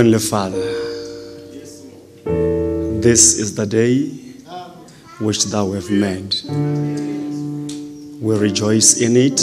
Heavenly Father, this is the day which thou hast made. We rejoice in it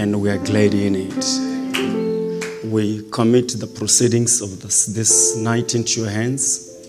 and we are glad in it. We commit the proceedings of this, this night into your hands.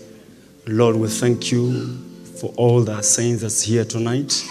Lord, we thank you for all the saints that's here tonight.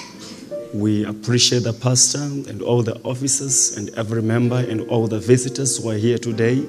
We appreciate the pastor and all the officers and every member and all the visitors who are here today.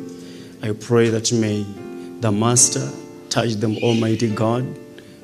I pray that may the master touch them, Almighty God.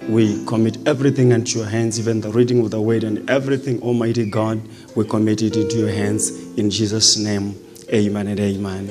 We commit everything into your hands, even the reading of the word and everything, Almighty God. We commit it into your hands in Jesus' name. Amen and amen.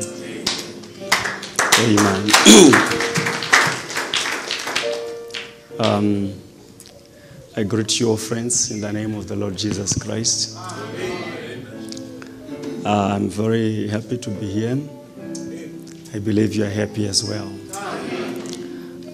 Amen. Um, I greet you all friends in the name of the Lord Jesus Christ. Uh, I'm very happy to be here. I believe you are happy as well.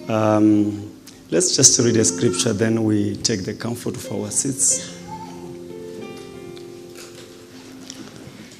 Um, let's just read a scripture, then we take the comfort of our seats.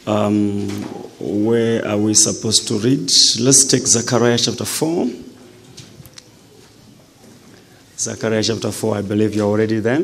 Um, where are we supposed to read? Let's take Zechariah chapter 4. Zechariah chapter 4, I believe you're already there.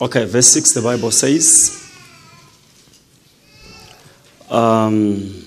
Okay, verse 6, the Bible says, um,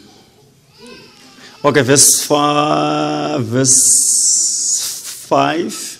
okay, verse 5, verse 5.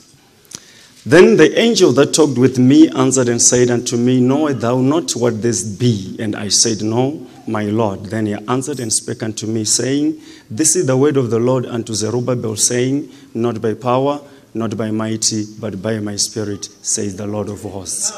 Then the angel that talked with me answered and said unto me, Knowest thou not what this be? And I said, No, my Lord. Then he answered and spake unto me, saying, This is the word of the Lord unto Zerubbabel, saying, Not by power, not by mighty, but by my spirit, says the Lord of hosts.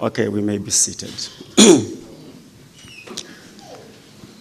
Okay, we may be seated.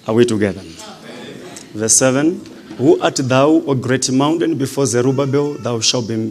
Are we together? Verse 7 Who art thou, O great mountain, before Zerubbabel? Thou shalt be,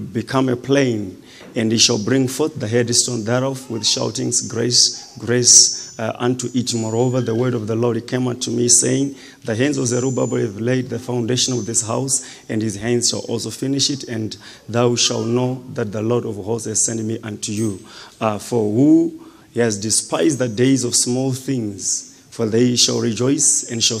become a plain, and he shall bring forth the headstone thereof with shoutings, grace, grace uh, unto it. Moreover, the word of the Lord came unto me, saying, The hands of Zerubbabel have laid the foundation of this house, and his hands shall also finish it, and thou shalt know that the Lord of hosts has sent me unto you. Uh, for who he has despised the days of small things, for they shall rejoice and shall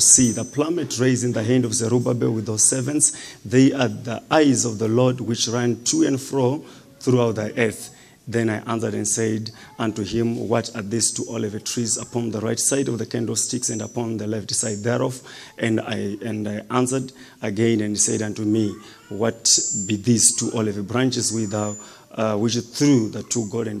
see the plummet raised in the hand of Zerubbabel with those servants. They are the eyes of the Lord which run to and fro throughout the earth. Then I answered and said unto him, What are these two olive trees upon the right side of the candlesticks and upon the left side thereof? And I and I answered again and said unto me, What be these two olive branches with thou uh, which threw the two golden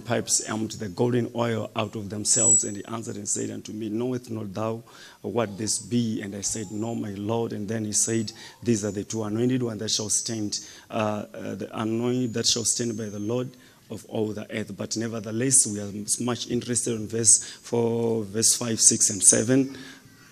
pipes emptied the golden oil out of themselves. And he answered and said unto me, Knoweth not thou what this be? And I said, No, my Lord. And then he said, These are the two anointed ones that shall stand, uh, uh, the anointed that shall stand by the Lord of all the earth. But nevertheless, we are much interested in verse 4, verse 5, 6, and 7.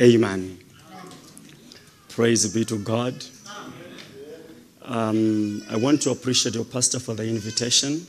Amen. Praise be to God. Um, I want to appreciate your pastor for the invitation.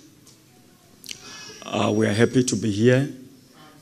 Uh, we are happy to be here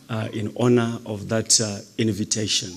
uh, in honor of that uh, invitation.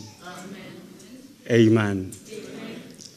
Amen.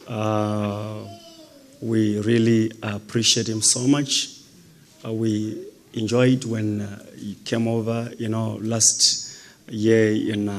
Uh, we really appreciate him so much. Uh, we enjoyed when uh, he came over, you know, last year in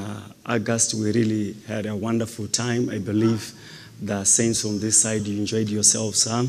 August. We really had a wonderful time. I believe the saints on this side, you enjoyed yourselves, huh?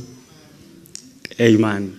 Amen.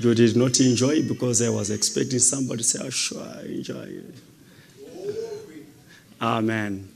You did not enjoy because I was expecting somebody to say, oh, sure, I enjoy it. Amen.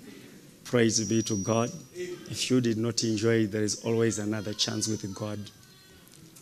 Praise be to God. If you did not enjoy, there is always another chance with God.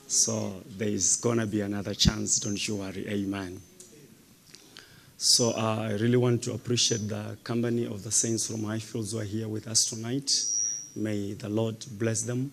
So there is going to be another chance, don't you worry. Amen. So uh, I really want to appreciate the company of the saints from Highfields who are here with us tonight. May the Lord bless them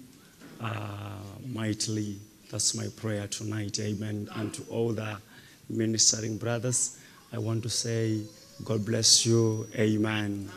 uh, mightily. That's my prayer tonight. Amen. And to all the ministering brothers, I want to say, God bless you. Amen.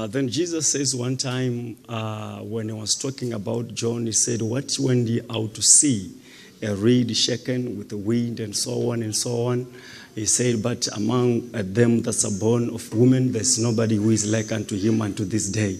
Uh, then Jesus says one time uh, when he was talking about John, he said, What went ye out to see? A reed shaken with the wind and so on and so on. He said, But among uh, them that's are born of women, there's nobody who is like unto him unto this day.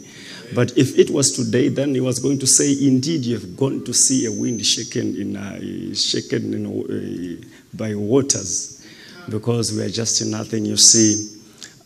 But if it was today, then he was going to say, Indeed, you have gone to see a wind shaken, in, uh, shaken in, uh, by waters, because we are just nothing, you see.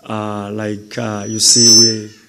Uh, like uh, you see, we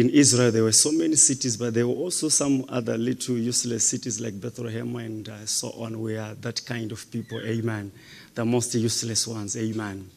in Israel there were so many cities, but there were also some other little useless cities like Bethlehem and uh, so on, where that kind of people, amen, the most useless ones, amen.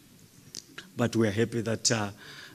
But we're happy that uh,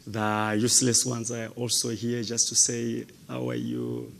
the useless ones are also here just to say, How are you?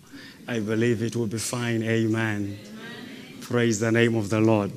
I believe it will be fine, amen. amen. Praise the name of the Lord.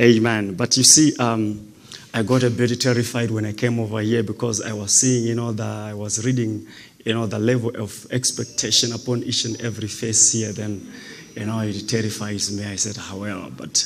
Amen. But you see, um, I got a bit terrified when I came over here because I was seeing, you know, that I was reading, you know, the level of expectation upon each and every face here. Then, you know, it terrifies me. I said, well, but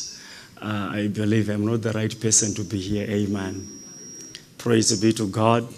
uh, I believe I'm not the right person to be here. Amen. Praise be to God.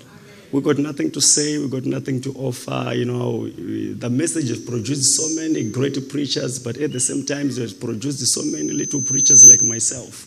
We got nothing to say. We got nothing to offer. You know, the message has produced so many great preachers, but at the same time, it has produced so many little preachers like myself.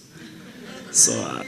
So. Uh,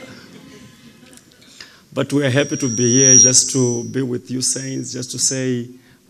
but we are happy to be here just to be with you, saints, just to say,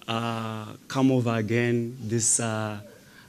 uh, come over again this, uh,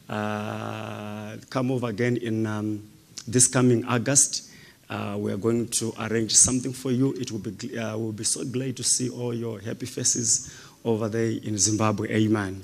uh, come over again in um, this coming August. Uh, we are going to arrange something for you. It will be, uh, we'll be so glad to see all your happy faces over there in Zimbabwe. Amen. Amen.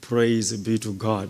Praise be to God.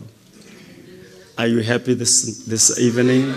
Are you happy this, this evening?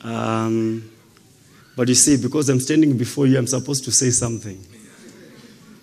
Um, but you see, because I'm standing before you, I'm supposed to say something.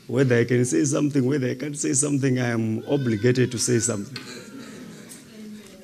Whether I can say something, whether I can't say something, I am obligated to say something.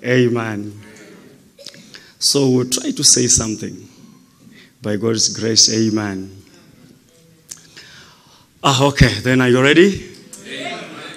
Amen. So we'll try to say something. By God's grace, amen. Ah, okay, then are you ready?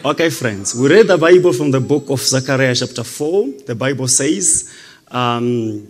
Okay, friends, we read the Bible from the book of Zechariah, chapter 4. The Bible says, um,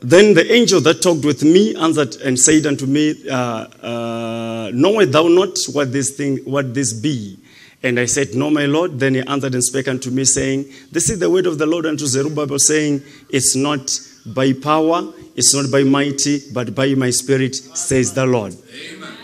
then the angel that talked with me answered and said unto me, uh, uh, Knowest thou not what this thing, what this be? And I said, No, my Lord. Then he answered and spake unto me, saying, This is the word of the Lord unto Zerubbabel, saying, It's not by power, it's not by mighty, but by my spirit, says the Lord. Amen.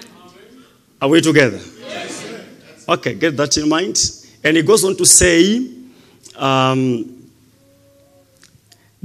Are we together? Yes. Okay, get that in mind. And he goes on to say, um,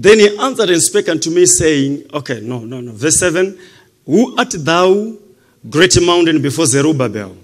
then he answered and spake unto me, saying, Okay, no, no, no. Verse 7 Who art thou, great mountain before Zerubbabel?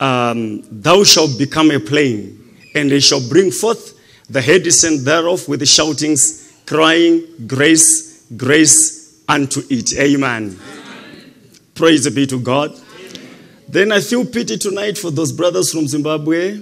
Um, thou shalt become a plain, and they shall bring forth the headstone thereof with the shoutings, crying, Grace, grace unto it. Amen. Amen. Praise be to God. Amen. Then I feel pity tonight for those brothers from Zimbabwe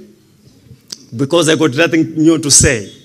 because I got nothing new to say.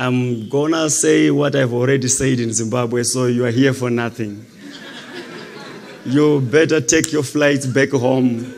I'm gonna say what I've already said in Zimbabwe, so you are here for nothing. you better take your flight back home.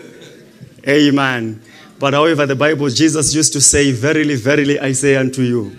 Amen. But however, the Bible, Jesus used to say, Verily, verily, I say unto you.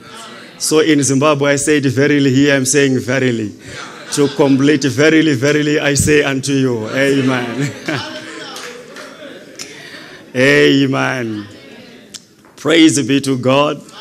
So in Zimbabwe, I said, Verily, here I'm saying, Verily. To complete, Verily, verily, I say unto you. Amen. Amen. Praise be to God.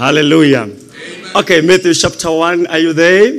Hallelujah. Amen. Okay, Matthew chapter 1. Are you there?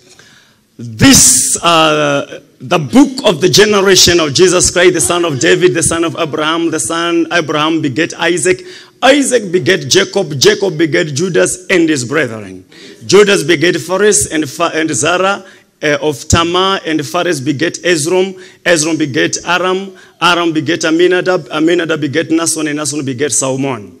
This, uh, the book of the generation of Jesus Christ, the son of David, the son of Abraham, the son Abraham beget Isaac. Isaac beget Jacob. Jacob beget Judas and his brethren. Judas beget Phares and, and Zara uh, of Tamar, and Phares beget Ezrom. Ezrom beget Aram. Aram beget Aminadab. Aminadab beget Nason, and Nason beget Salmon.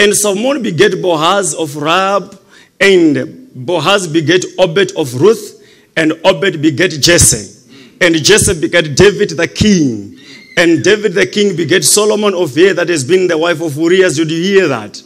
And Solomon beget Boaz of Rahab, and Boaz beget Obed of Ruth, and Obed beget Jesse. And Jesse beget David the king. And David the king beget Solomon of here that has been the wife of Uriah. Did you hear that?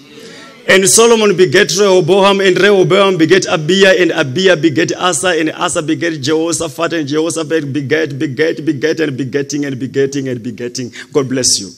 And Solomon beget Rehoboam, and Rehoboam beget Abia, and Abia beget Asa, and Asa beget Jehoshaphat, and Jehoshaphat beget, beget, beget, and begetting, and begetting, and begetting. God bless you.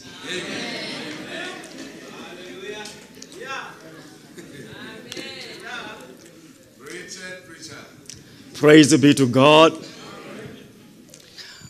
Praise be to God.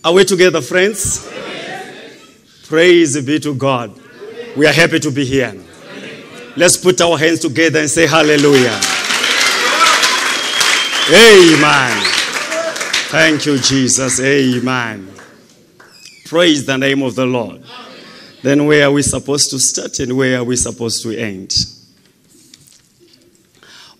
Are we together, friends? Praise be to God. We are happy to be here. Let's put our hands together and say hallelujah. Amen. Thank you, Jesus. Amen. Praise the name of the Lord. Then where are we supposed to start and where are we supposed to end?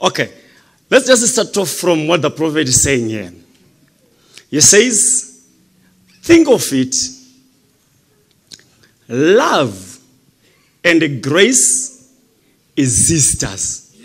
Okay, let's just start off from what the prophet is saying here. He says, think of it, love and grace is sisters.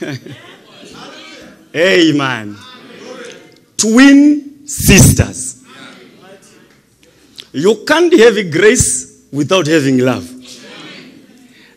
Amen. Twin sisters. You can't have grace without having love.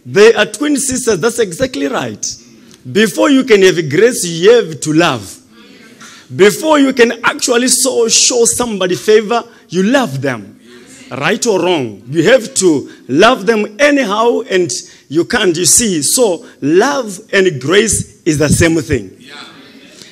They are twin sisters. That's exactly right. Before you can have grace, you have to love. Before you can actually so show somebody favor, you love them. Right or wrong, you have to love them anyhow, and you can't. You see, so love and grace is the same thing.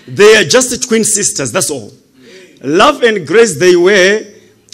They are just twin sisters, that's all. Love and grace, they were,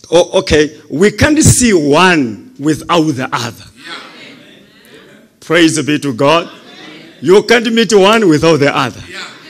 oh, okay, we can't see one without the other. Praise be to God. You can't meet one without the other.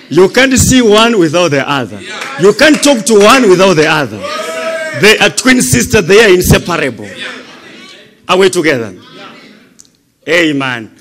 You can't see one without the other. You can't talk to one without the other. They are twin sisters, they are inseparable. Are we together? Amen.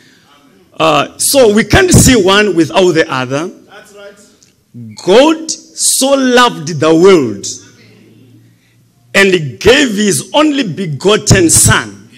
Uh, so we can't see one without the other. That's right. God so loved the world and gave his only begotten Son.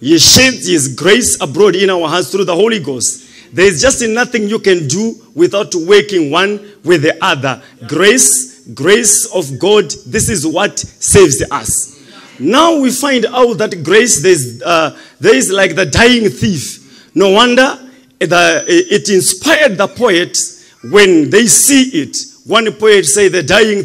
He shed his grace abroad in our hearts through the Holy Ghost. There is just nothing you can do without working one with the other. Grace, grace of God, this is what saves us. Now we find out that grace, there's, uh, there is like the dying thief. No wonder the, it inspired the poets when they see it. One poet say, the dying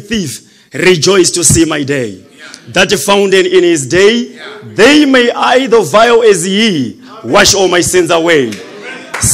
thief rejoice to see my day. That fountain in his day, they may either vile as ye, wash all my sins away.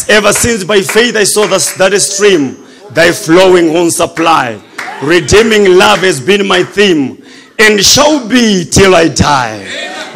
Ever since by faith I saw that, stream, thy flowing on supply. Redeeming love has been my theme, and shall be till I die.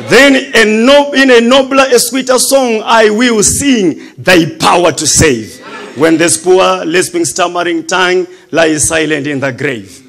Then a no, in a nobler, a sweeter song, I will sing thy power to save. When this poor, lisping, stammering tongue lies silent in the grave.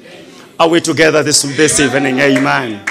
Are we together this, this evening? Amen.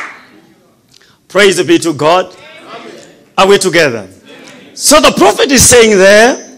Praise be to God. Are we together? So the prophet is saying there,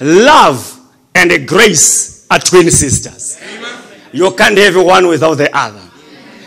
love and grace are twin sisters. You can't have one without the other.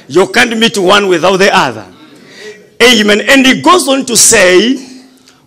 You can't meet one without the other. Amen. And he goes on to say,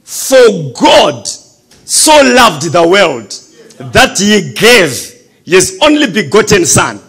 For God so loved the world that he gave his only begotten Son.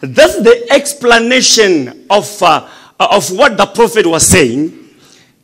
That's the explanation of, uh, of what the prophet was saying.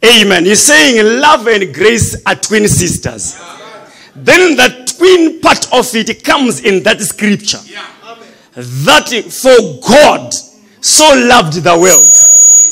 Amen. He's saying love and grace are twin sisters. Then the twin part of it comes in that scripture. That for God so loved the world.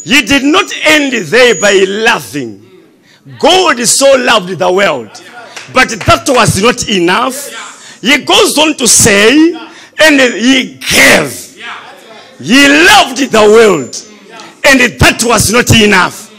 He did not end there by loving. God so loved the world. But that was not enough. He goes on to say, and he gave. He loved the world. And that was not enough.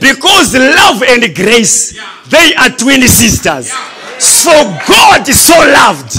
Because love and grace, they are twin sisters. So God is so loved.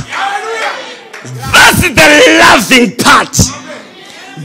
That's the loving part.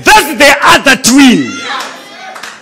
That's the other twin.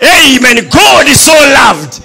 Amen. God is so loved.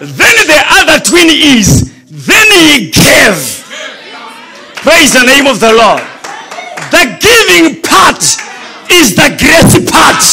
Then the other twin is, then he gave. Praise the name of the Lord. The giving part is the grace part.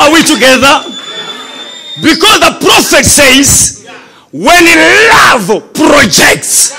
Are we together? Because the prophet says, when love projects,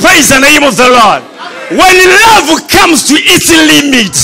praise the name of the Lord. When love comes to its limit,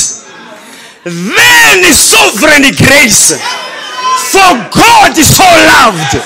then sovereign grace, for God is so loved,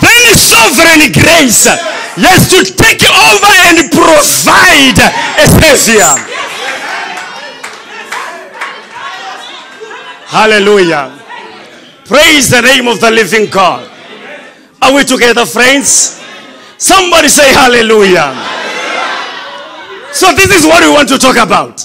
then sovereign grace has to take over and provide a savior. Hallelujah. Praise the name of the living God. Are we together, friends? Somebody say hallelujah. So, this is what we want to talk about.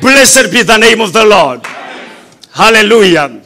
Blessed be the name of the Lord. Hallelujah.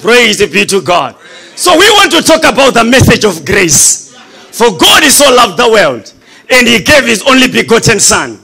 Praise be to God. So we want to talk about the message of grace. For God is so loved the world and he gave his only begotten son.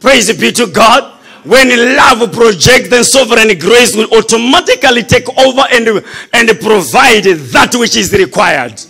Praise be to God. When love projects, then sovereign grace will automatically take over and, and provide that which is required.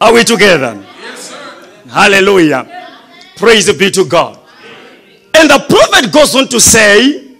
Are we together? Hallelujah. Praise be to God. And the prophet goes on to say,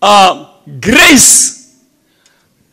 uh, grace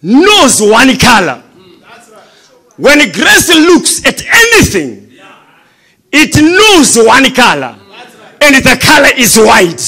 knows one color. When grace looks at anything, it knows one color. And the color is white.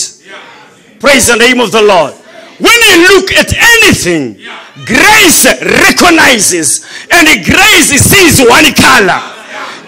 Praise the name of the Lord. When you look at anything, grace recognizes and grace sees one color.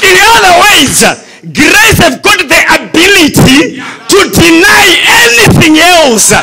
In other words, grace have got the ability to deny anything else.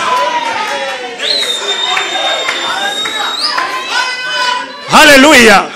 Hallelujah.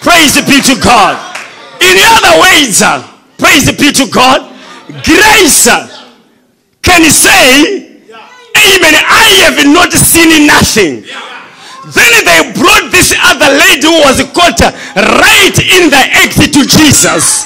Praise be to God. In other words, praise be to God, grace can say, Amen, I have not seen nothing. Then they brought this other lady who was caught right in the act to Jesus.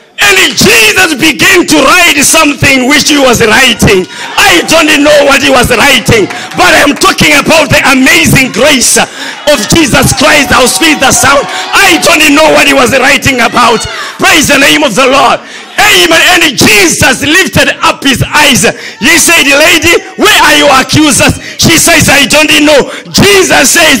And Jesus began to write something which he was writing. I don't know what he was writing, but I'm talking about the amazing grace of Jesus Christ. I'll speak the sound. I don't know what he was writing about. Praise the name of the Lord. Amen. And Jesus lifted up his eyes. He said, Lady, where are your accusers? She says, I don't know. Jesus says,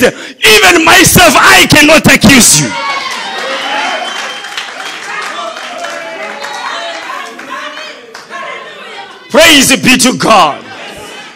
Even myself, I cannot accuse you. Praise be to God.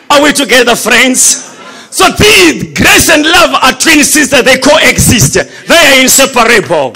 Are we together, friends? So these grace and love are twin sisters. They coexist. They are inseparable.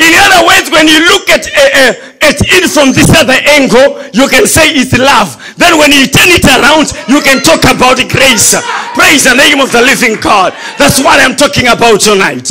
In other words, when you look at, uh, uh, at it from this other angle, you can say it's love. Then when you turn it around, you can talk about grace. Praise the name of the living God. That's what I'm talking about tonight.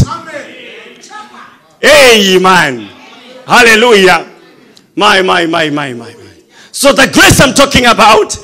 Amen. Hallelujah. My, my, my, my, my. So the grace I'm talking about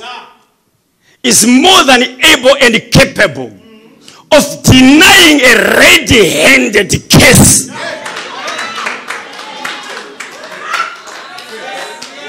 is more than able and capable of denying a ready-handed case.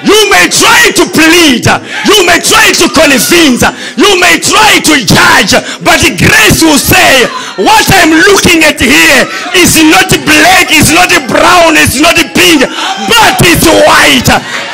You may try to plead, you may try to convince, you may try to judge, but the grace will say, What I'm looking at here is not black, it's not brown, it's not pink, but it's white.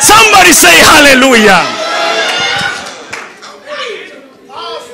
Somebody say hallelujah.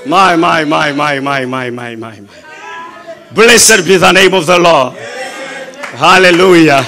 My, my, my, my, my, my, my, my, my. Blessed be the name of the Lord. Hallelujah.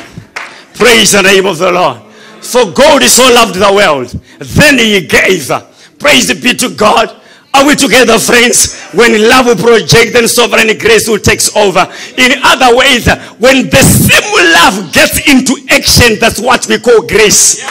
Praise the name of the Lord. For God so loved the world. Then he gave. Praise be to God. Are we together, friends? When love will project, then sovereign grace will take over. In other ways, when the same love gets into action, that's what we call grace.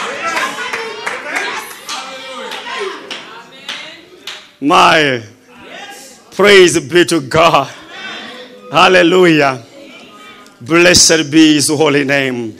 My praise be to God. Hallelujah. Blessed be his holy name.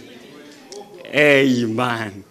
Amen.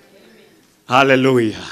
Hallelujah.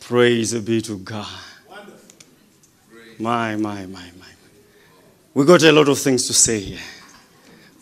Praise be to God. My, my, my, my. We got a lot of things to say here.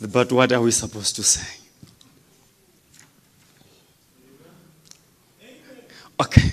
But what are we supposed to say? Okay.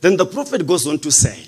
Then the prophet goes on to say,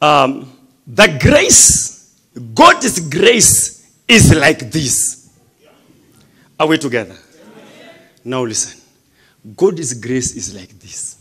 um, the grace, God's grace is like this. Are we together? Now listen. God's grace is like this.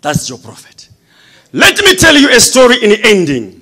That's your prophet. Let me tell you a story in the ending.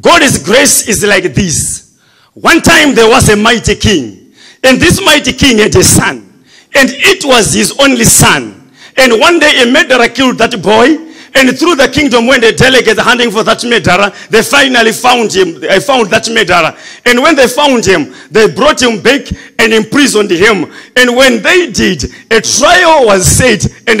God's grace is like this. One time there was a mighty king, and this mighty king had a son, and it was his only son. And one day a murderer killed that boy, and through the kingdom, when the delegates hunting for that murderer, they finally found him. They found that murderer. And when they found him, they brought him back and imprisoned him. And when they did, a trial was set and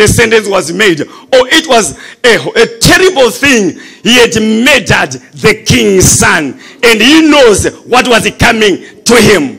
a sentence was made. Oh, it was a, a terrible thing. He had murdered the king's son. And he knows what was coming to him.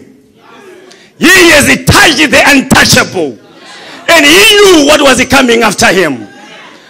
He has touched the untouchable. And he knew what was coming after him.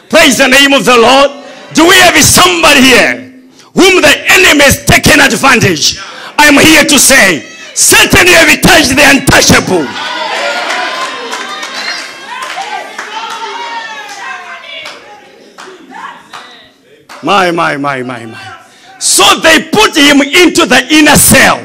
Praise the name of the Lord. Do we have somebody here whom the enemy has taken advantage? I'm here to say, Satan, you have touched the untouchable. My, my, my, my, my. So they put him into the inner cell.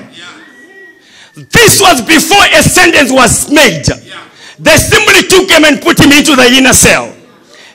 This was before a sentence was made. They simply took him and put him into the inner cell.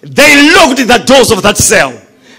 They locked the doors of that cell.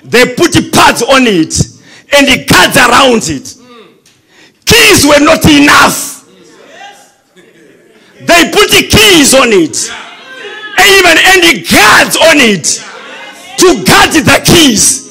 They put pads on it and the guards around it. Keys were not enough. They put the keys on it. and Even the guards on it to guard the keys.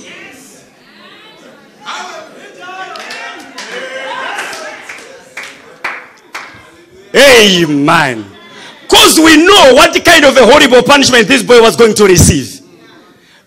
Amen. Because we know what kind of a horrible punishment this boy was going to receive.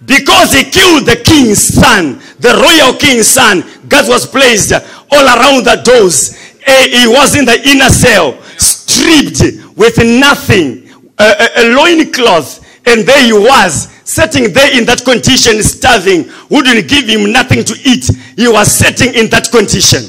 Because he killed the king's son, the royal king's son, God was placed all around the doors. Eh, he was in the inner cell, stripped with nothing, a, a, a loin cloth, and there he was, sitting there in that condition, starving, wouldn't give him nothing to eat. He was sitting in that condition.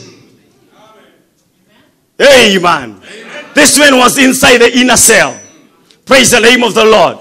Amen. Amen. This man was inside the inner cell. Praise the name of the Lord.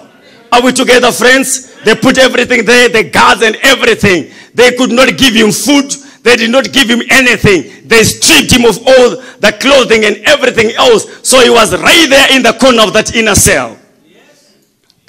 Are we together, friends? They put everything there, the guards and everything. They could not give him food. They did not give him anything. They stripped him of all the clothing and everything else. So he was right there in the corner of that inner cell.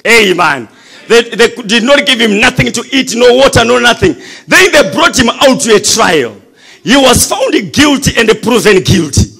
Amen. They, they did not give him nothing to eat, no water, no nothing. Then they brought him out to a trial. He was found guilty and proven guilty.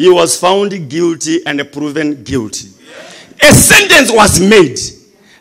He was found guilty and proven guilty. A sentence was made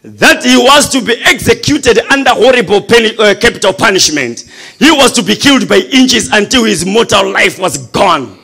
that he was to be executed under horrible pen, uh, capital punishment. He was to be killed by inches until his mortal life was gone.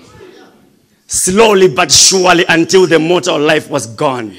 Slowly but surely until the mortal life was gone.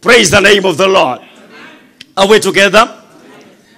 Praise the name of the Lord. Are we together?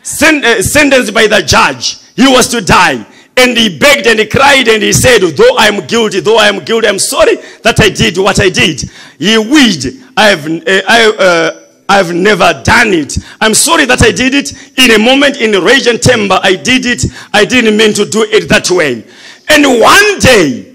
Sen- uh, sentenced by the judge, he was to die. And he begged and he cried and he said, Though I am guilty, though I am guilty, I'm sorry that I did what I did. He wished I have, uh, I, uh, I've never done it. I'm sorry that I did it in a moment in rage and temper. I did it. I didn't mean to do it that way. And one day,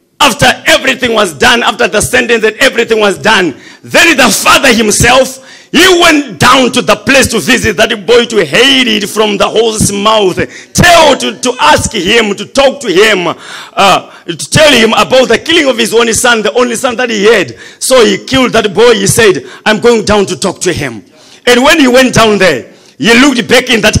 after everything was done, after the sentence and everything was done, then the father himself he went down to the place to visit that boy to hear it from the horse's mouth. Tell to, to ask him, to talk to him, uh, to tell him about the killing of his only son, the only son that he had. So he killed that boy. He said, I'm going down to talk to him. And when he went down there, he looked back in that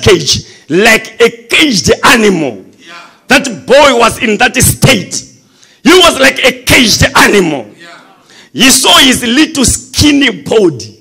cage like a caged animal. Yeah. That boy was in that state. He was like a caged animal. Yeah. He saw his little skinny body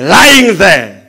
lying there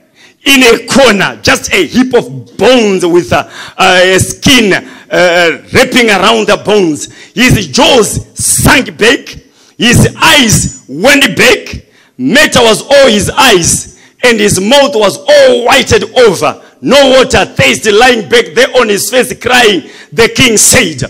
in a corner, just a heap of bones with a, a skin uh, uh, wrapping around the bones. His jaws sank back, his eyes went back, matter was all his eyes, and his mouth was all whited over. No water, thirsty, lying back there on his face, crying. The king said,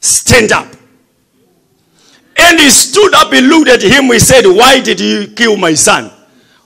Stand up. And he stood up, he looked at him, he said, Why did you kill my son?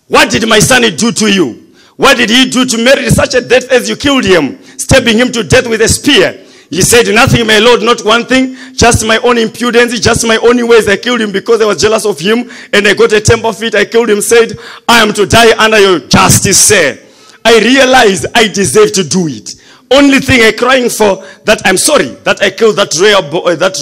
What did my son do to you? What did he do to merit such a death as you killed him, stabbing him to death with a spear? He said, Nothing, my Lord, not one thing, just my own impudence, just my own ways. I killed him because I was jealous of him, and I got a temper fit. I killed him, said, I am to die under your justice, sir. I realized I deserve to do it. Only thing I'm crying for that I'm sorry that I killed that royal, boy, uh, that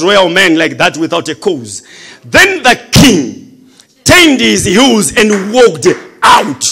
royal man like that without a cause. Then the king turned his heels and walked out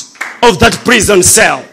of that prison cell.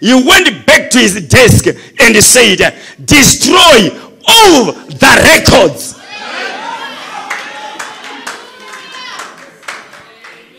He went back to his desk and said, Destroy all the records.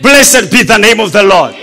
Blessed be the name of the Lord.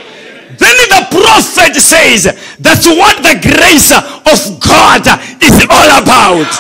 Then the prophet says, That's what the grace of God is all about.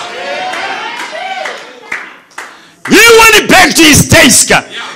He went back to his desk.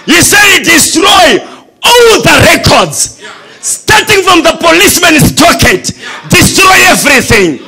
He said, Destroy all the records starting from the policeman's docket, destroy everything.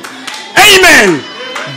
Amen.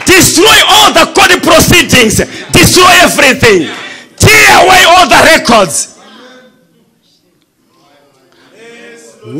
Destroy all the court proceedings, destroy everything. tear away all the records,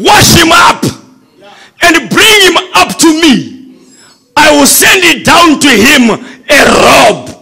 wash him up, and bring him up to me. I will send it down to him a robe.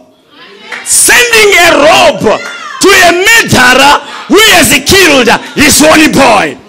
Sending a robe to a murderer who has killed his only boy.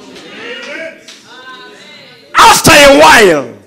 After a while,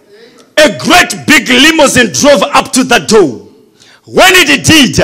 a great big limousine drove up to the door. When it did,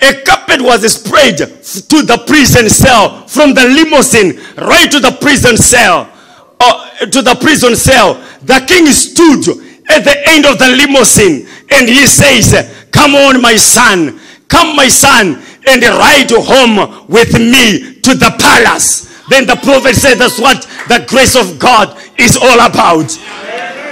a carpet was spread to the prison cell from the limousine right to the prison cell. Uh, to the prison cell. The king stood at the end of the limousine and he says, Come on, my son, come, my son, and ride home with me to the palace. Then the prophet said, That's what the grace of God is all about.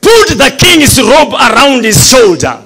Put the king's robe around his shoulder.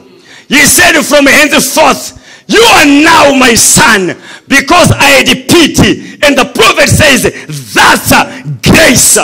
He said, From henceforth, you are now my son because I had pity. And the prophet says, That's grace.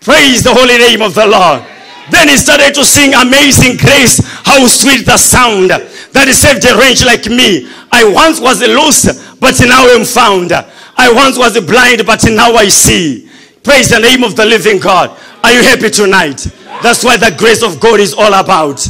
Praise the holy name of the Lord. Then he started to sing Amazing Grace. How sweet the sound that he saved a wretch like me. I once was lost, but now I'm found. I once was blind, but now I see. Praise the name of the living God. Are you happy tonight? That's what the grace of God is all about.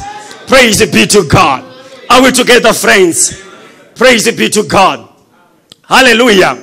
Praise be to God. Are we together, friends? Praise be to God. Hallelujah.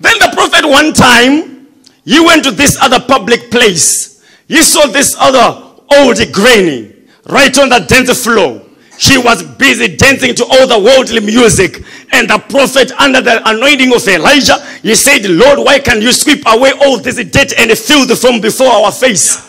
Then the prophet, one time, he went to this other public place. He saw this other old granny right on the dance floor. She was busy dancing to all the worldly music. And the prophet, under the anointing of Elijah, he said, Lord, why can you sweep away all this dirt and filth from before our face?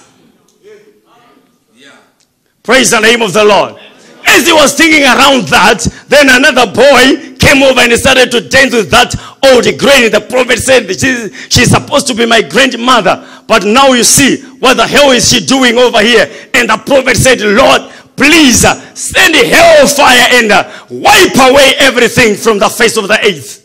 Praise the name of the Lord. As he was thinking around that, then another boy came over and he started to dance with that old granny. The prophet said, she's, she's supposed to be my grandmother. But now you see, what the hell is she doing over here? And the prophet said, Lord, please send hellfire and wipe away everything from the face of the earth.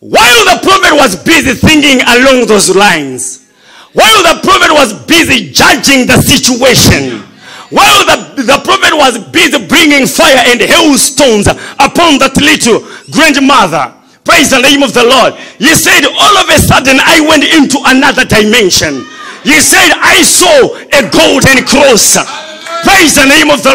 While the prophet was busy thinking along those lines, while the prophet was busy judging the situation, while the, the prophet was busy bringing fire and hailstones upon that little grandmother, praise the name of the Lord. He said, All of a sudden, I went into another dimension. He said, I saw a golden cross. Praise the name of the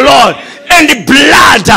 Lord. And the blood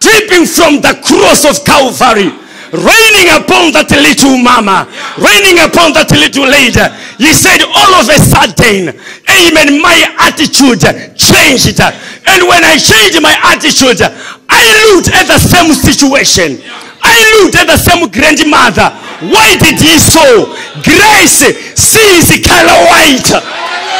dripping from the cross of Calvary raining upon that little mama, raining upon that little lady. He said, all of a sudden, amen, my attitude changed. And when I changed my attitude, I looked at the same situation. I looked at the same grandmother. Why did he so? Grace sees color white.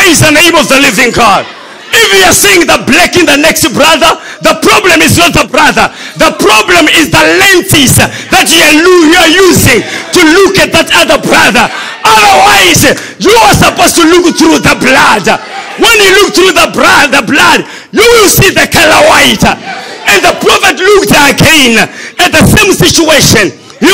Praise the name of the living God. If you are seeing the black in the next brother, the problem is not the brother. The problem is the lenses that you are using to look at that other brother. Otherwise, you are supposed to look through the blood. When you look through the blood, the blood, you will see the color white. And the prophet looked again at the same situation. He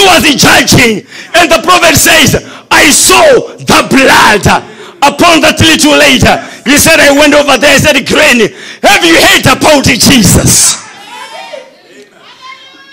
was judging. And the prophet says, I saw the blood upon that little later. He said, I went over there. I said, Granny, have you heard about Jesus?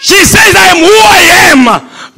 She says, I am who I am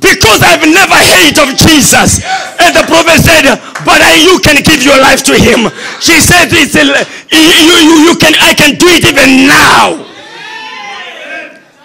because I've never heard of Jesus. And the prophet said, but I, you can give your life to him. She said, it's a, you, you, you can, I can do it even now.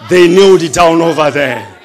They kneeled down over there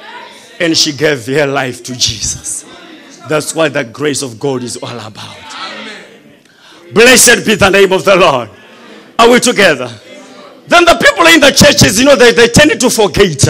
and she gave her life to Jesus. That's what the grace of God is all about. Blessed be the name of the Lord. Are we together? Then the people in the churches, you know, they, they tend to forget.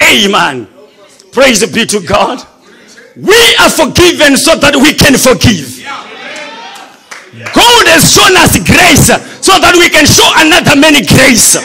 Amen. Praise be to God. We are forgiven so that we can forgive. God has shown us grace so that we can show another many grace.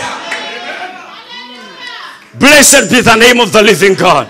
Blessed be the name of the living God.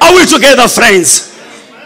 Are we together, friends?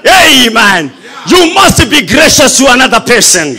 Amen. You must be gracious to another person.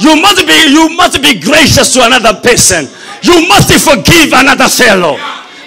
You must be you must be gracious to another person. You must forgive another fellow.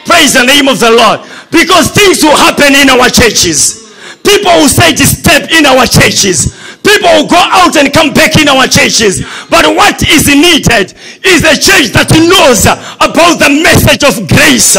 Praise the name of the Lord. Because things will happen in our churches. People will say step in our churches. People People will go out and come back in our churches. But what is needed is a church that knows about the message of grace.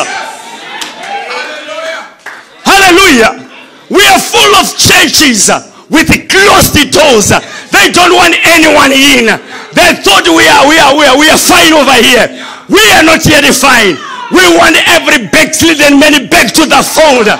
Hallelujah! Hallelujah. We are full of churches with closed doors. They don't want anyone in. They thought we are, we are, we are, we are fine over here. We are not yet fine. We want every backslidden man back to the fold.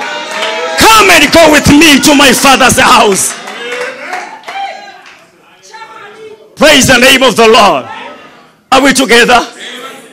Come and go with me to my father's house. Praise the name of the Lord. Are we together?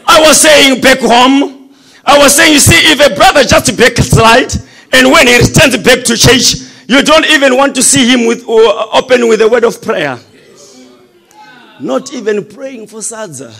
I was saying back home, I was saying, you see, if a brother just backslide, and when he returns back to church, you don't even want to see him with uh, open with a word of prayer. Not even praying for Sadza.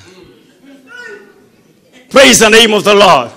Praise the name of the Lord.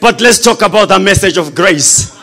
But let's talk about the message of grace.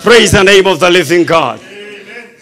Praise the name of the living God.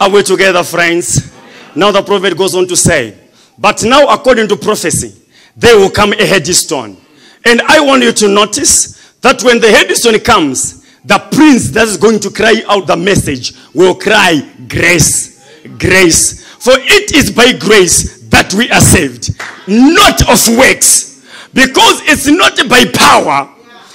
Are we together, friends? Now the prophet goes on to say, But now, according to prophecy, there will come a headstone. And I want you to notice that when the headstone comes, the prince that is going to cry out the message will cry, Grace, grace. For it is by grace that we are saved, not of works. Because it's not by power,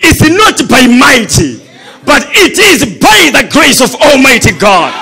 it's not by mighty, but it is by the grace of Almighty God.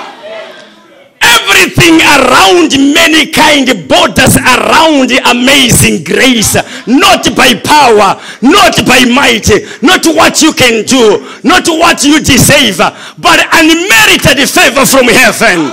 Everything around mankind borders around amazing grace, not by power, not by might, not what you can do, not what you deserve, but unmerited favor from heaven.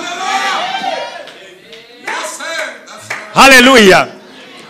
Hallelujah.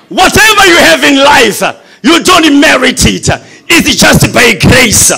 Whatever you have in life, you don't merit it. It's just by grace.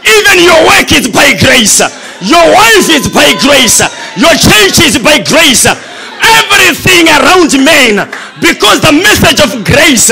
Even your work is by grace. Your wife is by grace. Your church is by grace. Everything around men. Because the message of grace,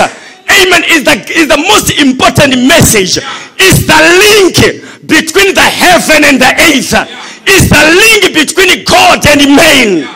amen, is the, is the most important message. It's the link between the heaven and the earth. is the link between God and man.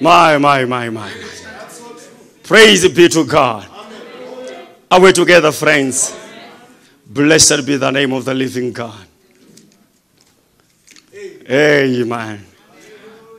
My, my, my, my. Praise be to God. Are we together, friends? Blessed be the name of the living God. Amen.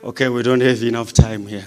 Okay, we don't have enough time here.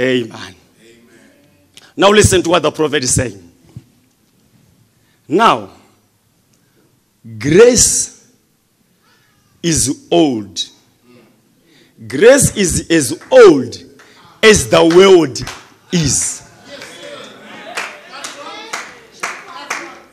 Amen. Now listen to what the prophet is saying. Now, grace is old. Grace is as old as the world is.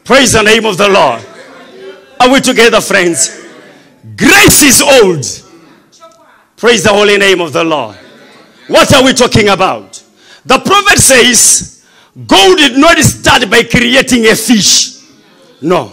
Praise the name of the Lord. Are we together, friends? Grace is old. Praise the holy name of the Lord. What are we talking about? The prophet says, God did not start by creating a fish. No.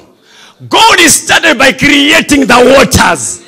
God started by creating the waters.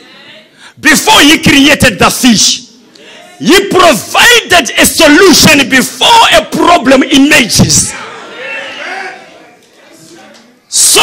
Before he created the fish, he provided a solution before a problem emerges. So,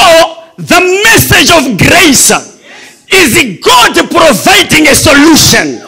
the message of grace is God providing a solution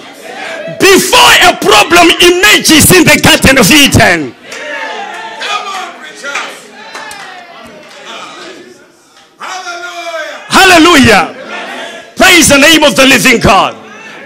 before a problem emerges in the Garden of Eden. Hallelujah. Praise the name of the living God.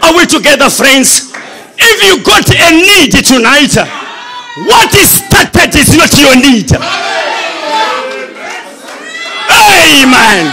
Are we together, friends? If you got a need tonight, what is started is not your need. Amen.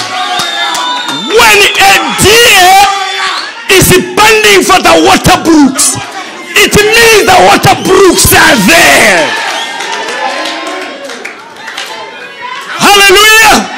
When a deer is burning for the water brooks, it means the water brooks are there. Hallelujah.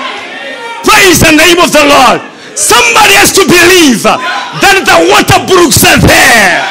Praise the name of the Lord. Somebody has to believe that the water brooks are there.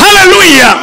Hallelujah.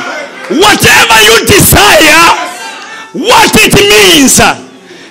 Whatever you desire, what it means,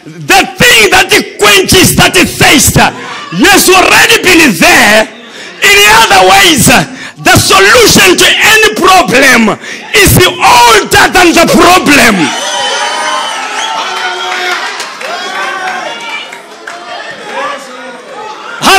the thing that quenches that it thirst has already been there. In other ways, the solution to any problem is older than the problem.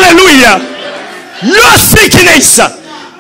Hallelujah. Your sickness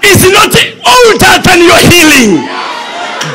is not older than your healing,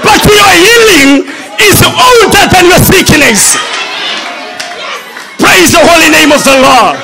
but your healing is older than your sickness. Praise the holy name of the Lord.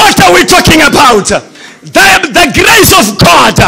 What are we talking about? The, the grace of God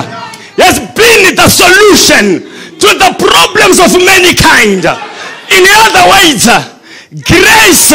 has been the solution to the problems of mankind. In other words, grace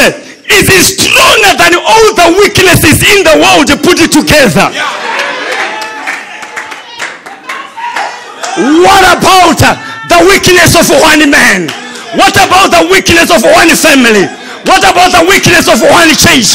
is stronger than all the weaknesses in the world put it together. What about the weakness of one man? What about the weakness of one family? What about the weakness of one church?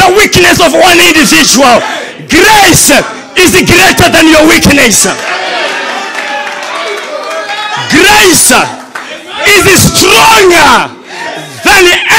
The weakness of one individual? Grace is greater than your weakness. Grace is stronger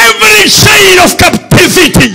every chain of captivity.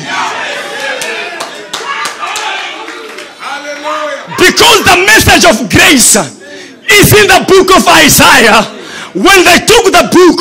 Because the message of grace is in the book of Isaiah. When they took the book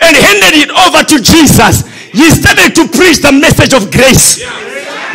and handed it over to Jesus, he started to preach the message of grace.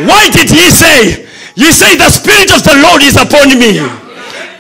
Why did he say? He said, The Spirit of the Lord is upon me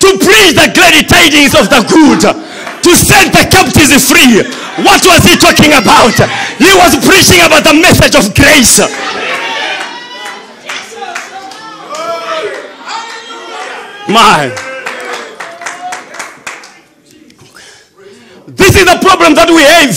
to preach the glad tidings of the good, to set the captives free. What was he talking about? He was preaching about the message of grace. My. This is the problem that we have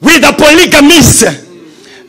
with the polygamists.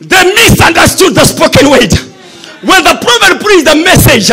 They misunderstood the spoken word. When the prophet preached the message,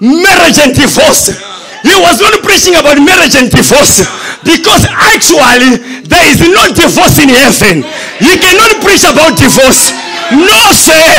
marriage and divorce, he was not preaching about marriage and divorce because actually there is no divorce in heaven. He cannot preach about divorce. No, sir.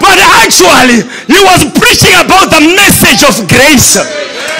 But actually, he was preaching about the message of grace.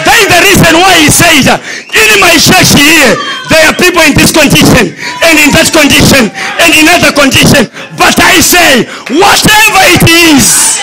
That is the reason why he said, in my church here, there are people in this condition, and in that condition, and in other condition. But I say, whatever it is,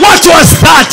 what was that?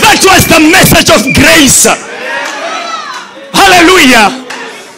That was the message of grace. Hallelujah.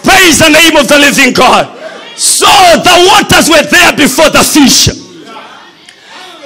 Praise the name of the living God. So the waters were there before the fish.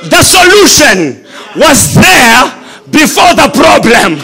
The solution was there before the problem.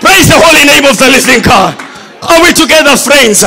Praise the holy name of the living God. Are we together, friends?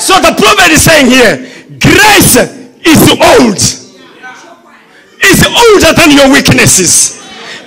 So the prophet is saying here, grace is old. It's older than your weaknesses.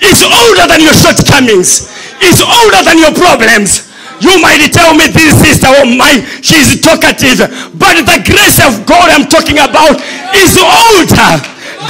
It's older than your shortcomings. It's older than your problems. You might tell me this sister, oh my, she's talkative. But the grace of God I'm talking about is older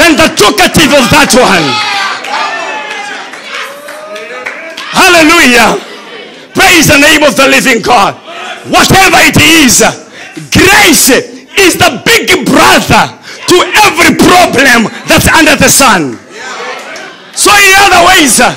than the talkative of that one. Hallelujah. Praise the name of the living God. Whatever it is, grace is the big brother to every problem that's under the sun. So, in other ways, uh,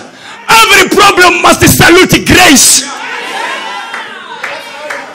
every problem must salute grace.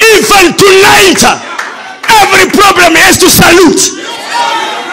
Even tonight, uh, every problem has to salute.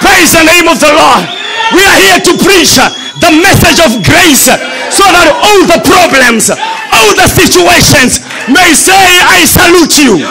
Praise the name of the Lord. We are here to preach uh, the message of grace so that all the problems, all the situations may say, I salute you.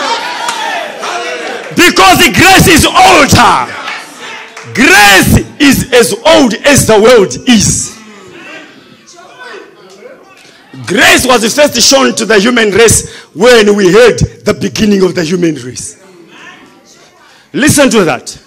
Because the grace is older. Grace is as old as the world is. Grace was first shown to the human race when we heard the beginning of the human race. Listen to that.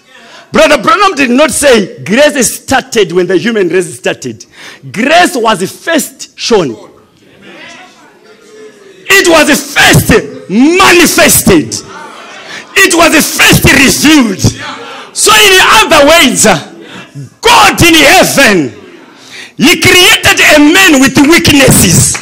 Brother Branham did not say grace started when the human race started. Grace was first shown. It was first manifested. It was first revealed. So, in other words, God in heaven, He created a man with weaknesses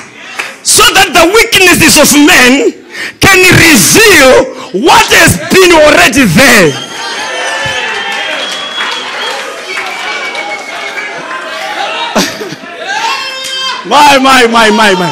so that the weaknesses of men can reveal what has been already there. my, my, my, my, my.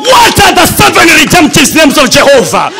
What are the seven redemptive names of Jehovah?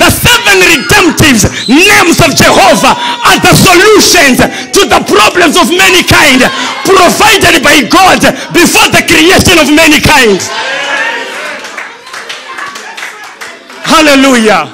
The seven redemptive names of Jehovah are the solutions to the problems of mankind provided by God before the creation of mankind. Hallelujah.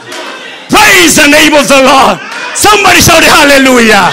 Praise the name of the Lord. Somebody shout hallelujah.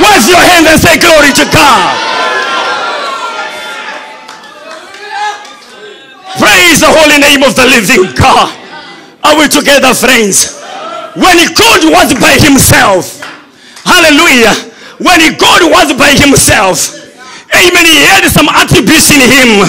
Wave your hand and say glory to God. Praise the holy name of the living God. Are we together, friends? When God was by himself, hallelujah. When he God was by himself, Amen. He had some attributes in him.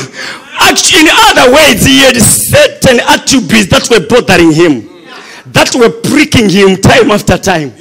In other words, he had certain attributes that were bothering him, that were pricking him time after time.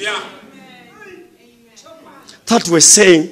That were saying,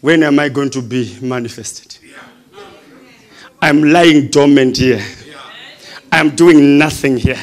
When am I going to be manifested? I'm lying dormant here. I'm doing nothing here.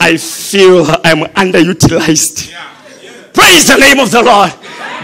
I feel I'm underutilized. Praise the name of the Lord.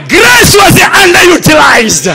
Grace was underutilized.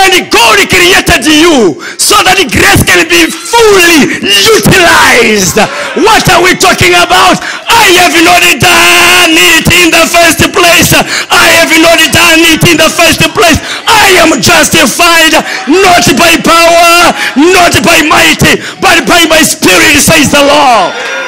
And God created you so that grace can be fully utilized. What are we talking about? I have not done it in the first place. I have not done it in the first place. I am justified not by power, not by might, but by my spirit, says the Lord.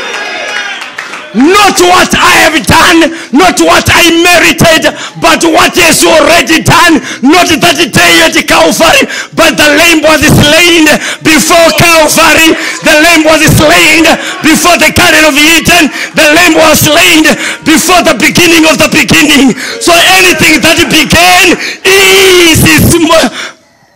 Not what I have done, not what I merited, but what has already done. Not that day at Calvary, but the Lamb was slain before Calvary. The Lamb was slain before the Garden of Eden. The Lamb was slain before the beginning of the beginning. So anything that began is, is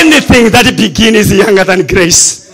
anything that begins is younger than grace.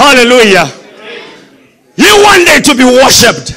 Hallelujah. He wanted to be worshipped.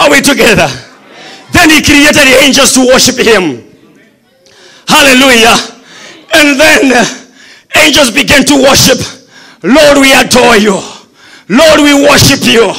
Are we together? Then he created the angels to worship him. Hallelujah. And then uh, angels began to worship. Lord, we adore you. Lord, we worship you.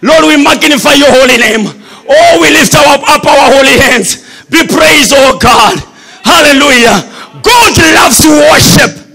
Lord, we magnify your holy name. Oh, we lift our, up our holy hands. Be praised, oh God. Hallelujah. God loves to worship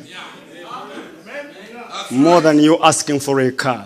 more than you asking for a car.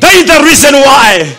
That is the reason why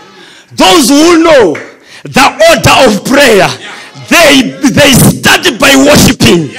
those who know the order of prayer, they, they start by worshiping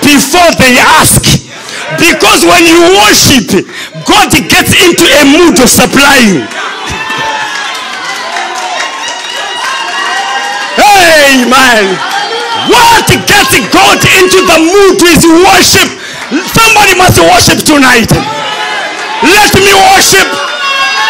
before they ask. Because when you worship, God gets into a mood of supplying. Amen. What gets God into the mood is worship. Somebody must worship tonight. Let me worship.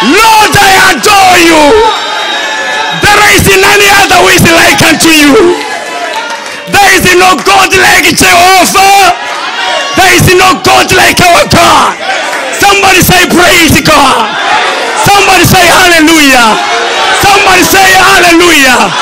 Lord, I adore you. There is none other who is like unto you. There is no God like Jehovah. There is no God like our God. Somebody say praise God. Somebody say hallelujah. Somebody say hallelujah.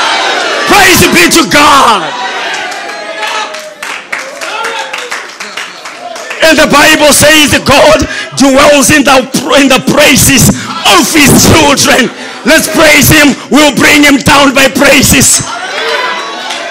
Praise be to God. And the Bible says God dwells in the, in the praises of his children. Let's praise him. We'll bring him down by praises.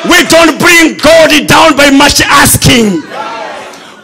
We don't bring God down by much asking.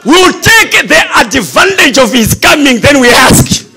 We'll take the advantage of his coming, then we ask.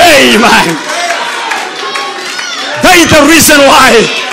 Amen. That is the reason why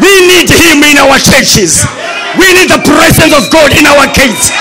we need him in our churches. We need the presence of God in our gates.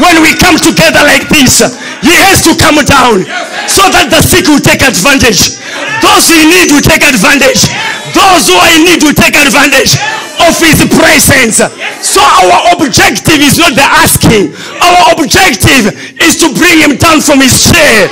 When we come together like this, he has to come down so that the sick will take advantage. Those we need will take advantage. Those who are in need will take advantage of his presence. So our objective is not the asking. Our objective is to bring him down from his chair.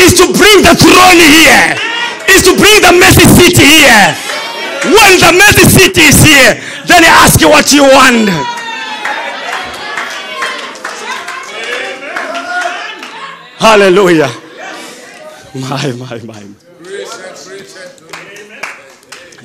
Is to bring the throne here. Is to bring the mercy seat here. When the mercy seat is here, then I ask you what you want. Hallelujah. My, my, my.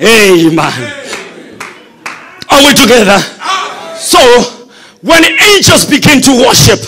Amen. Are we together? So, when angels begin to worship,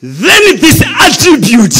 then this attribute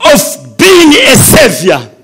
of being a savior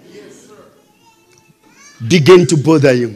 begin to bother you.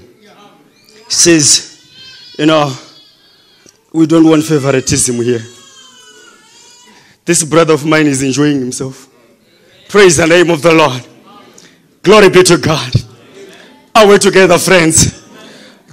He says, you know, we don't want favoritism here. This brother of mine is enjoying himself. Praise the name of the Lord. Glory be to God. Are we together, friends?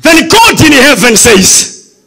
Then God in heaven says,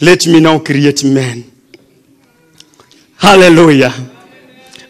Let me now create man. Hallelujah.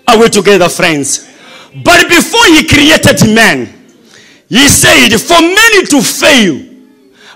Are we together, friends? But before he created man, He said, For many to fail,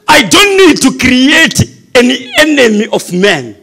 I don't need to create an enemy of man.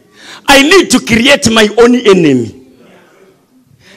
I need to create my own enemy.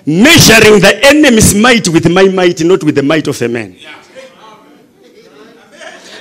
Measuring the enemy's might with my might, not with the might of a man.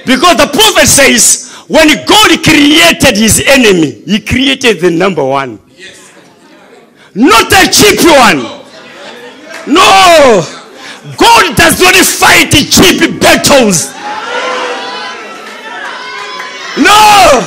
Because the prophet says, when God created his enemy, he created the number one. Not a cheap one. No. God does not fight cheap battles. No.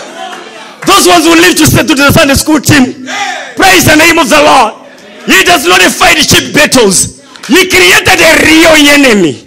Those ones who live to say to the Sunday school team, praise the name of the Lord. He does not fight cheap battles. He created a real enemy.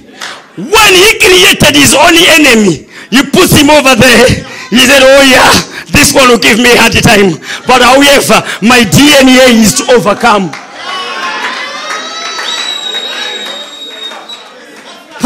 When he created his only enemy, he puts him over there. He said, Oh, yeah, this one will give me a hard time. But however, my DNA is to overcome.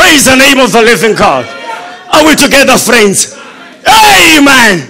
Praise the name of the living God. Are we together, friends? Amen.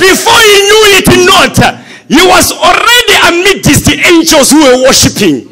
Before he knew it not, he was already amidst the angels who were worshiping.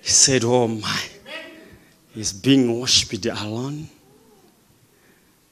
He said, Oh my, he's being worshipped alone.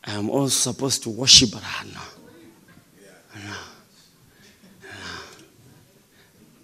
I am also supposed to worship Rana.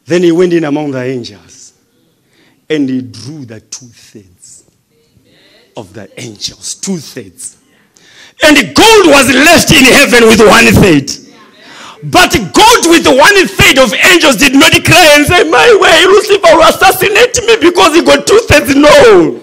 Then he went in among the angels and he drew the two thirds of the angels. Two thirds. And the God was left in heaven with one third. But God with one third of angels did not cry and say, My way, Lucifer will assassinate me because he got two thirds. No.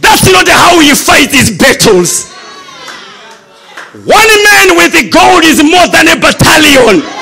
That's not how he fights his battles. One man with God is more than a battalion.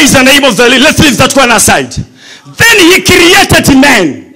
Name of the Lord. Let's leave that one aside. Then he created man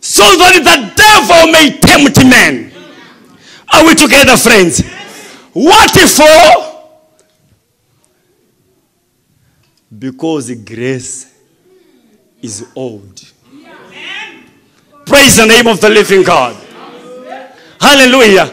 so that the devil may tempt man. Are we together, friends? What for? Oh, because grace is old. Praise the name of the living God. Hallelujah.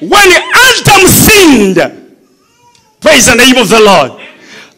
When Adam sinned, praise the name of the Lord.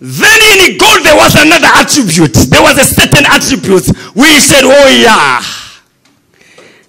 Then in God there was another attribute. There was a certain attribute. We said, Oh yeah.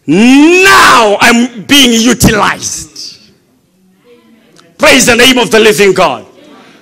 Now I'm being utilized. Praise the name of the living God.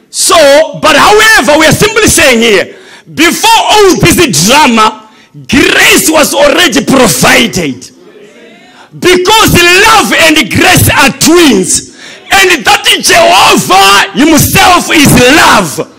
So, but however, we are simply saying here, before all this drama, grace was already provided. Because love and grace are twins. And that Jehovah himself is love.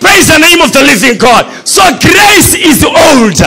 Praise the name of the living God. So grace is old.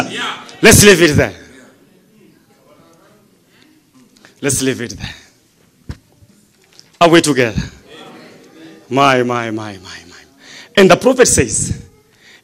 Let's leave it there. Let's leave it there. Are we together? My, my, my, my, my. And the prophet says,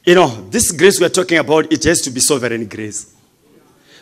you know, this grace we're talking about, it has to be sovereign grace.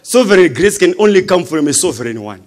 Sovereign grace can only come from a sovereign one.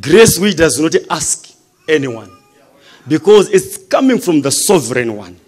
Grace which does not ask anyone. Because it's coming from the sovereign one.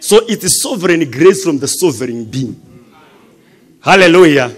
So it is sovereign grace from the sovereign being. Hallelujah.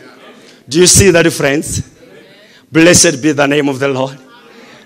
Do you see that, friends? Blessed be the name of the Lord.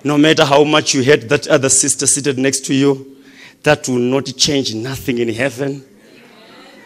No matter how much you hate that other sister seated next to you, that will not change nothing in heaven.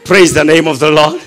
Praise the name of the Lord.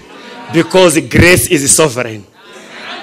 Because grace is sovereign.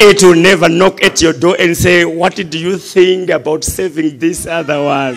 It will never knock at your door and say, What do you think about saving this other one?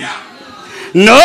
No!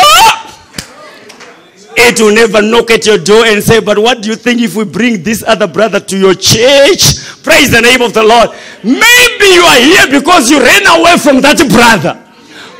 It will never knock at your door and say, But what do you think if we bring this other brother to your church? Praise the name of the Lord. Maybe you are here because you ran away from that brother.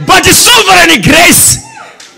But sovereign grace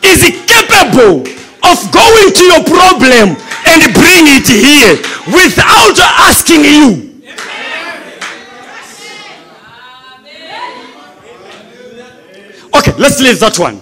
is capable of going to your problem and bring it here without asking you. Okay, let's leave that one.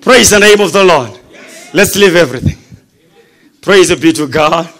Praise the name of the Lord. Let's leave everything. Praise be to God.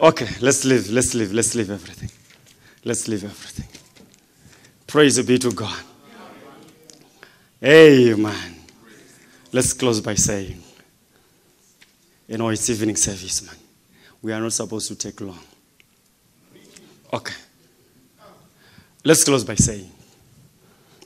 Okay, let's leave, let's leave, let's leave everything. Let's leave everything. Praise be to God. Amen. Let's close by saying, you know, it's evening service, man. We are not supposed to take long. Okay. Let's close by saying,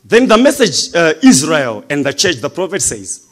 then the message, uh, Israel and the church, the prophet says,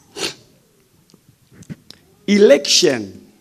election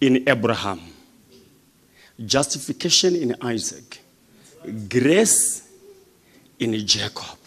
in Abraham, justification in Isaac, grace in Jacob.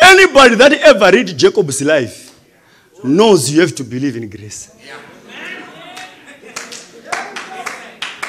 Anybody that ever read Jacob's life knows you have to believe in grace.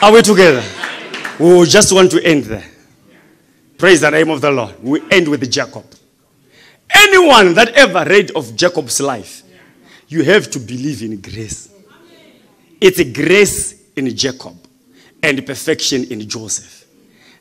Are we together? We just want to end there. Praise the name of the Lord. We end with Jacob. Anyone that ever read of Jacob's life, you have to believe in grace. It's a grace in Jacob and perfection in Joseph.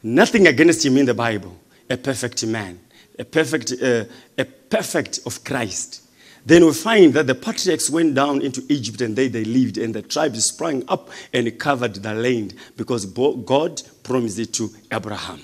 Nothing against him in the Bible. A perfect man, a perfect, uh, a perfect of Christ. Then we find that the patriarchs went down into Egypt and there they lived, and the tribes sprang up and covered the land because God promised it to Abraham.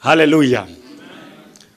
Hallelujah.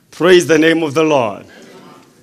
Praise the name of the Lord.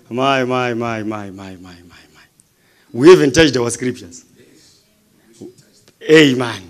My, my, my, my, my, my, my, my. We even touched our scriptures. Amen.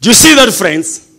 Do you see that, friends?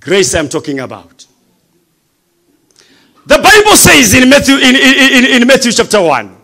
Grace I'm talking about. The Bible says in Matthew, in, in, in Matthew chapter 1,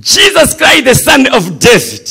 Jesus Christ, the son of David,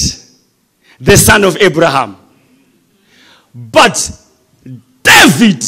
the son of Abraham. But David,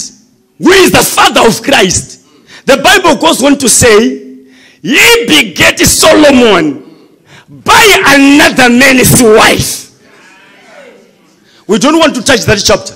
who is the father of Christ, the Bible goes on to say, he begat Solomon by another man's wife. We don't want to touch that chapter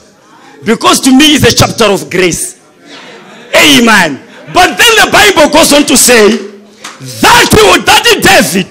because to me it's a chapter of grace. Amen. But then the Bible goes on to say that, that David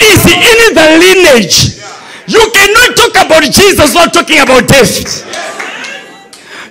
is in the lineage. You cannot talk about Jesus without talking about David.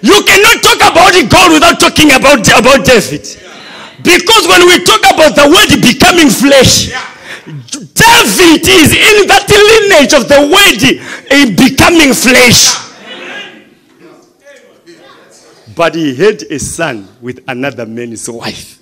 You cannot talk about God without talking about, about David. Because when we talk about the word becoming flesh, David is in that lineage of the word becoming flesh. But he had a son with another man's wife,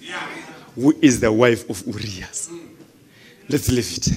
who is the wife of Urias. Let's leave it.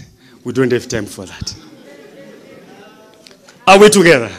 We don't have time for that. Are we together?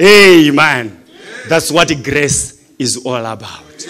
Amen. That's what grace is all about.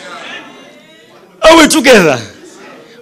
Are we together?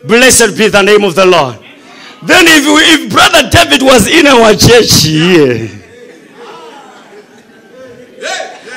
Blessed be the name of the Lord. Then, if, if Brother David was in our church here,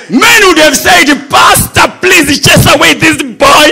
Men would have said, Pastor, please chase away this boy.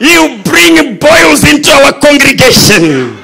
You bring boils into our congregation.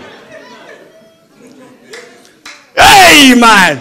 Amen.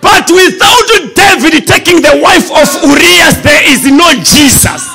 But without David taking the wife of Urias, there is no Jesus.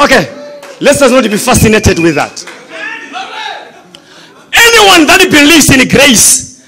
Okay, let us not be fascinated with that. Anyone that believes in grace,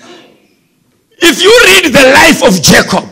if you read the life of Jacob,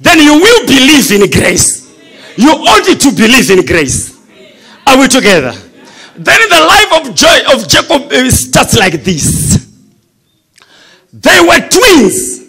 then you will believe in grace. You ought to believe in grace. Are we together? Then the life of joy of Jacob uh, starts like this. They were twins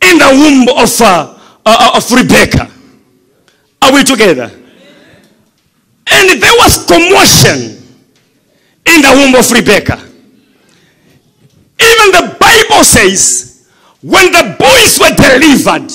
in the womb of, uh, uh, of Rebecca. Are we together? And there was commotion in the womb of Rebecca. Even the Bible says when the boys were delivered,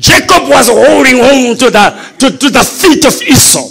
Jacob was holding on to the, to, to the feet of Esau.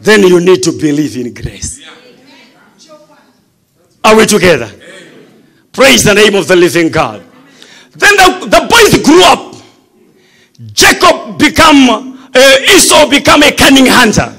Then you need to believe in grace. Are we together? Praise the name of the living God. Then the, the boys grew up. Jacob become, uh, Esau become a cunning hunter.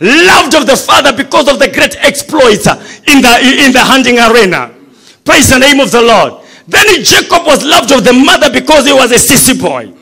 Loved of the father because of the great exploits in the, in the hunting arena. Praise the name of the Lord. Then Jacob was loved of the mother because he was a sissy boy.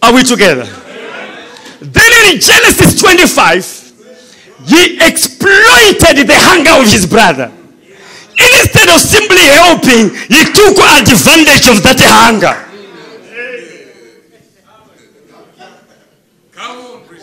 Are we together? Then in Genesis 25, he exploited the hunger of his brother. Instead of simply helping, he took advantage of that hunger.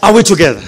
Are we together?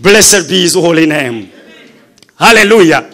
Blessed be his holy name. Hallelujah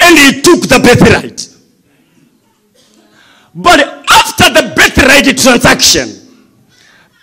and he took the birthright. But after the birthright transaction,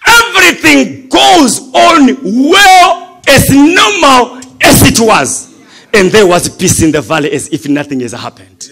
everything goes on well as normal as it was. And there was peace in the valley as if nothing has happened.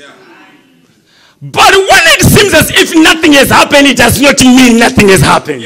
But when it seems as if nothing has happened, it does not mean nothing has happened.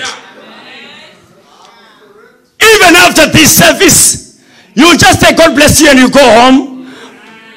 Even after this service, you just say, God bless you, and you go home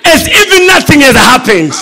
as if nothing has happened.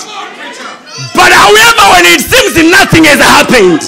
But however, when it seems nothing has happened,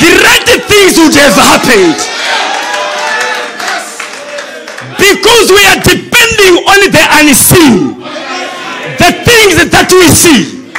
great things would have happened. Because we are depending on the unseen, the things that we see.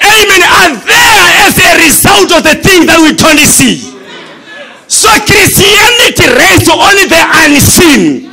Amen. Are there as a result of the things that we don't see. So Christianity rests only the unseen.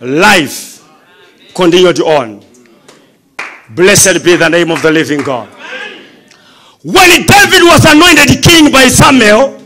Life continued on. Blessed be the name of the living God. When David was anointed king by Samuel,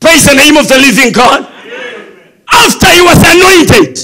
praise the name of the living God. After he was anointed,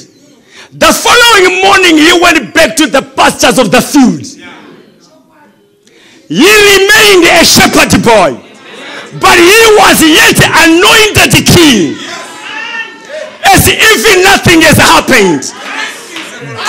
the following morning he went back to the pastures of the field. He remained a shepherd boy, but he was yet anointed king. As if nothing has happened.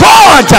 God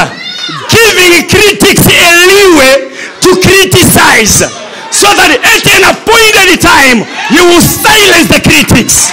giving critics a leeway to criticize so that at an appointed time you will silence the critics.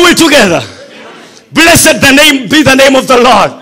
Are we together? Blessed the name be the name of the Lord.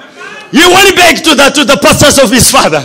He went back to the to the pastors of his father,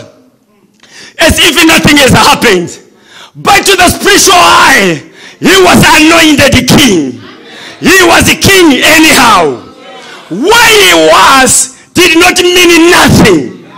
as if nothing has happened. But to the spiritual eye, he was anointed king. He was a king anyhow. Where he was did not mean nothing.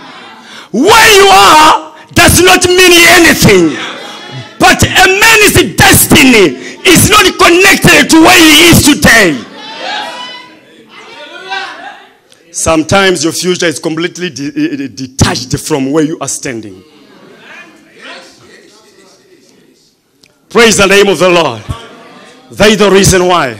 Where you are does not mean anything. But a man's destiny is not connected to where he is today. Sometimes your future is completely de- eh, eh, detached from where you are standing. Praise the name of the Lord. That is the reason why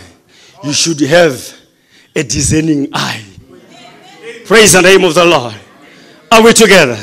you should have a discerning eye. Praise the name of the Lord. Are we together?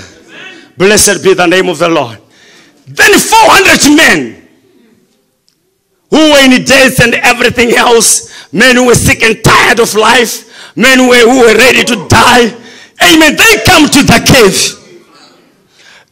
Blessed be the name of the Lord. Then 400 men who were in death and everything else, men who were sick and tired of life, men who were, who were ready to die. Amen. They come to the cave.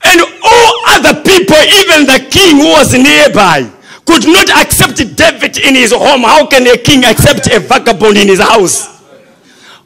And all other people, even the king who was nearby, could not accept David in his home. How can a king accept a vagabond in his house?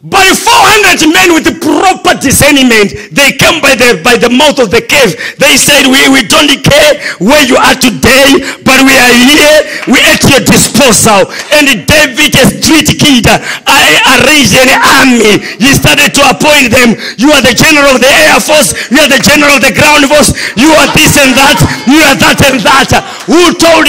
But 400 men with proper discernment, they came by the, by the mouth of the cave. They said, we, we don't care where you are today, but we are here. We at your disposal. And David, a street kid, I arranged an army. He started to appoint them. You are the general of the air force. You are the general of the ground force. You are this and that. You are that and that. Who told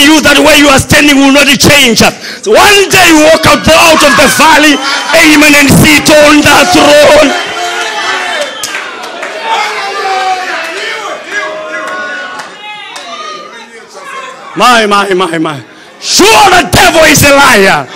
you that where you are standing will not change? So one day you walk out, out of the valley, amen, and sit on the throne. My, my, my, my. Sure, the devil is a liar.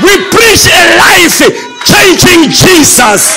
We preach a life changing Jesus.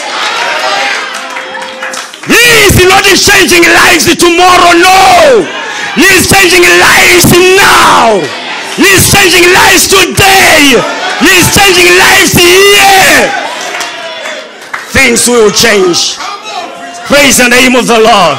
He is not changing lives tomorrow, no. He is changing lives now. He is changing lives today. He is changing lives here. Things will change. Praise the name of the Lord.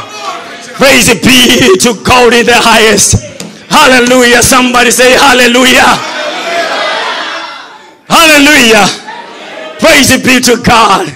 Praise be to God in the highest. Hallelujah. Somebody say hallelujah. Hallelujah. Praise be to God.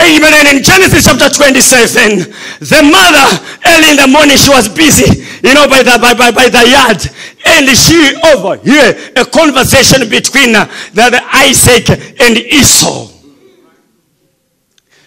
Amen. And in Genesis chapter 27, the mother early in the morning, she was busy, you know, by the by, by, by the yard. And she overheard a conversation between uh, the, the Isaac and Esau.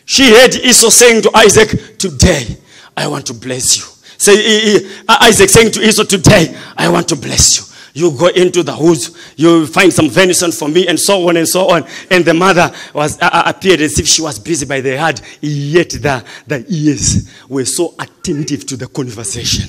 She heard Esau saying to Isaac, Today I want to bless you. Say Isaac saying to Esau, Today I want to bless you. You go into the woods, you find some venison for me, and so on and so on. And the mother was uh, appeared as if she was busy by the heart, yet the, the ears were so attentive to the conversation.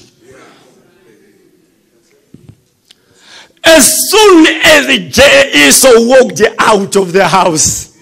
As soon as Esau walked out of the house,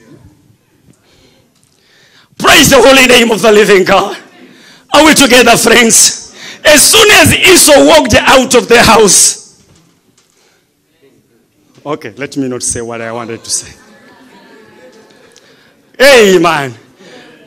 praise the holy name of the living God. Are we together, friends? As soon as Esau walked out of the house, Okay, let me not say what I wanted to say. Amen.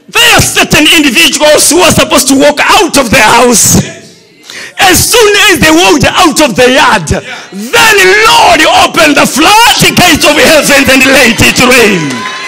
There are certain individuals who are supposed to walk out of the house. As soon as they walked out of the yard, then Lord opened the floodgates of heaven and let it rain.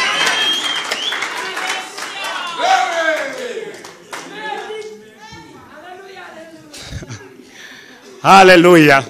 Hallelujah.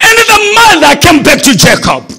And the mother came back to Jacob.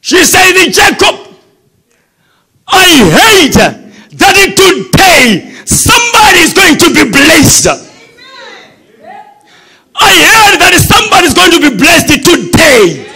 She said, Jacob, I hate that today somebody is going to be blessed. I heard that somebody is going to be blessed today.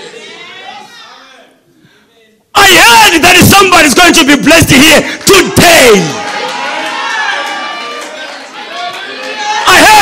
I heard that somebody is going to be blessed here today.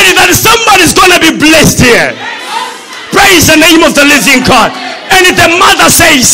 I that somebody is going to be blessed here. Praise the name of the living God. And if the mother says,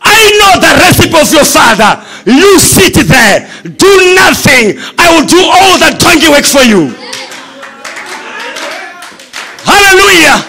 I know the recipe of your father. You sit there, do nothing. I will do all the donkey work for you. Hallelujah.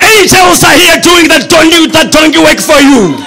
Angels are here doing the donkey, the donkey work for you.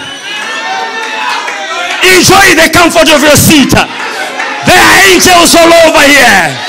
Enjoy the comfort of your seat. There are angels all over here.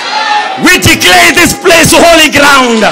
We declare this place holy ground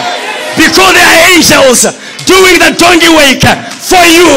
because there are angels doing the donkey work for you,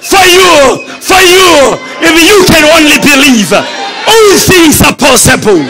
for you, for you. If you can only believe, all things are possible.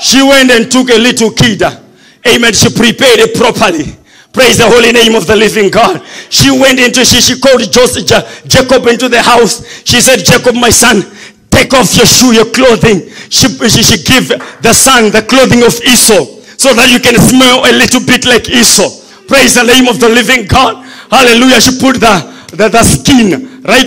She went and took a little kid. Amen. She prepared it properly. Praise the holy name of the living God. She went into, she, she called Joseph, Jacob into the house. She said, Jacob, my son, take off your shoe, your clothing. She, she, she give the son the clothing of Esau so that you can smell a little bit like Esau. Praise the name of the living God. Hallelujah. She put the, the, the skin right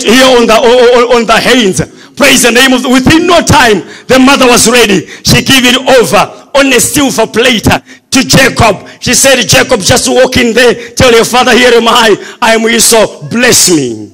here on the, on, on the hands. Praise the name of the, within no time the mother was ready. She gave it over on a silver plate to Jacob. She said, Jacob, just walk in there. Tell your father, here am I. I am Esau. Bless me.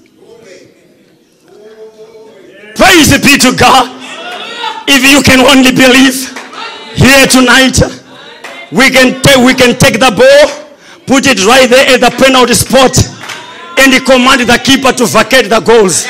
Praise be to God. If you can only believe here tonight, we can take we can take the ball, put it right there at the penalty spot, and command the keeper to vacate the goals.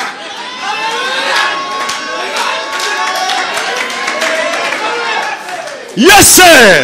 Yes, sir.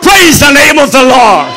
Praise the name of the Lord.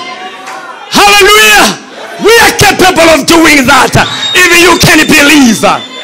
Hallelujah. We are capable of doing that if you can believe.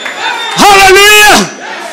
Hallelujah.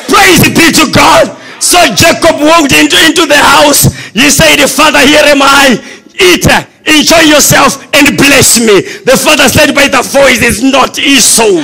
Praise be to God. So Jacob walked into, into the house. He said, Father, here am I. Eat, enjoy yourself, and bless me. The father said, By the voice is not Esau.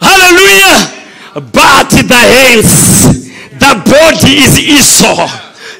Hallelujah. But the hands, the body is Esau.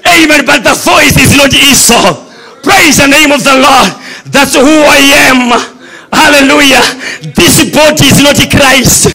Amen. But the voice is not Esau. Praise the name of the Lord. That's who I am. Hallelujah. This body is not Christ,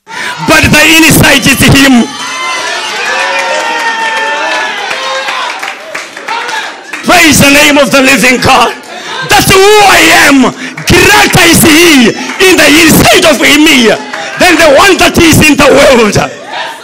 but the inside is Him. Praise the name of the living God. That's who I am. Greater is He in the inside of me than the one that is in the world.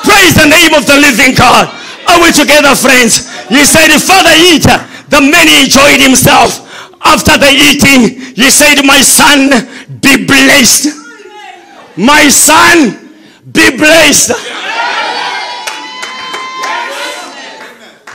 Praise the name of the living God. Are we together, friends? He said, Father, eat. The man enjoyed himself. After the eating, he said, My son, be blessed. My son, be blessed.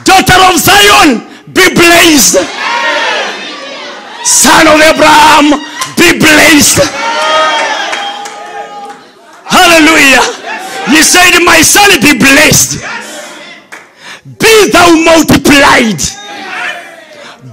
Daughter of Zion, be blessed. Son of Abraham, be blessed. Hallelujah. He said, My son, be blessed. Be thou multiplied.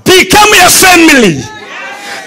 Become a family.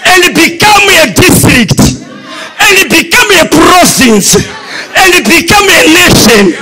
And become a district. And become a province. And become a nation.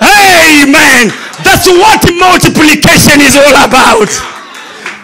Amen. That's what multiplication is all about.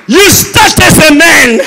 You start as a man,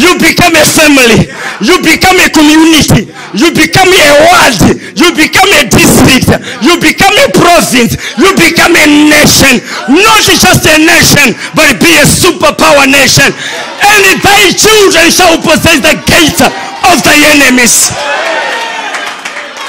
you become a family, you become a community, you become a world, you become a district, you become a province, you become a nation. Not just a nation, but be a superpower nation. And thy children shall possess the gates of thy enemies.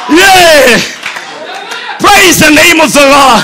Yeah. Praise the name of the Lord.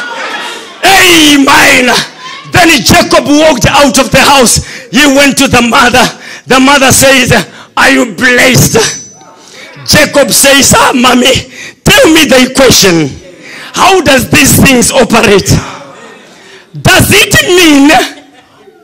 Amen. Then Jacob walked out of the house. He went to the mother. The mother says, Are you blessed? Jacob says, Ah, mommy, tell me the equation. How does these things operate? Does it mean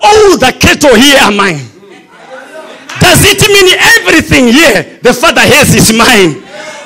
all the cattle here are mine? Does it mean everything here the father has is mine?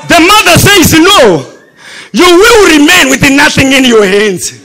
The mother says, No, you will remain with nothing in your hands.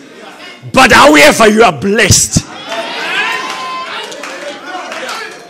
But however, you are blessed.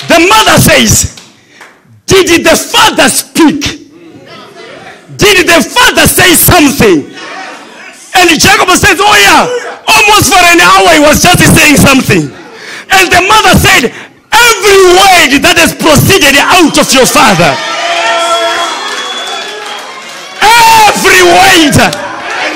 The mother says, Did the father speak? Did the father say something? And Jacob says, Oh, yeah, almost for an hour he was just saying something. And the mother said, Every word that has proceeded out of your father, every word,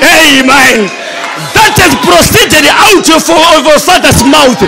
amen, that has proceeded out of, your father's mouth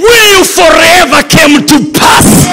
will forever come to pass.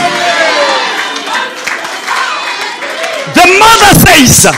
The mother says,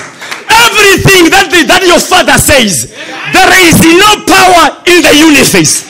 everything that, the, that your father says, there is no power in the universe.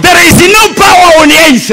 There is no power on earth,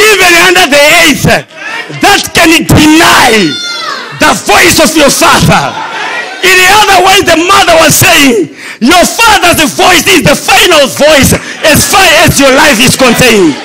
even under the earth, that can deny the voice of your father. In the other way, the mother was saying, Your father's voice is the final voice as far as your life is contained.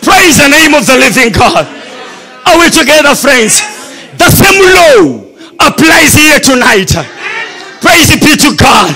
Praise the name of the living God. Are we together, friends? The same law applies here tonight. Praise be to God.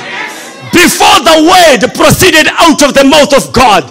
Before the word proceeded out of the mouth of God,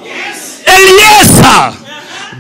Eliezer,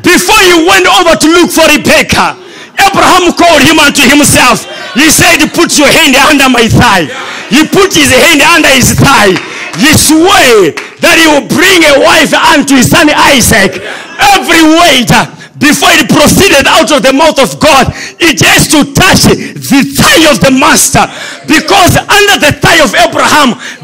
before he went over to look for Rebecca, Abraham called him unto himself. He said, Put your hand under my thigh. He put his hand under his thigh. He swore that he will bring a wife unto his son Isaac. Every word before it proceeded out of the mouth of God, it has to touch the thigh of the master. Because under the thigh of Abraham,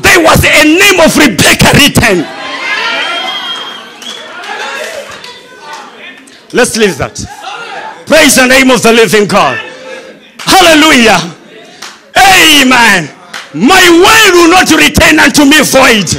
there was a name of Rebecca written. Let's leave that. Praise the name of the living God. Hallelujah. Amen. My word will not return unto me void.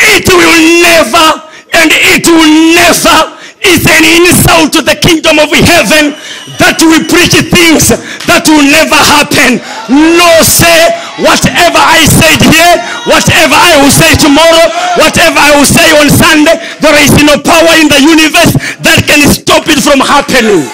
It will never and it will never is an insult to the kingdom of heaven that we preach things that will never happen. No, say whatever I said here, whatever I will say tomorrow, whatever I will say on Sunday, there is no power in the universe that can stop it from happening.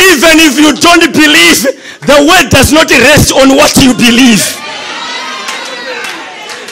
Even if you don't believe, the word does not rest on what you believe.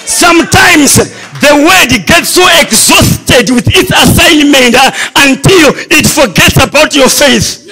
Sometimes the word gets so exhausted with its assignment uh, until it forgets about your faith.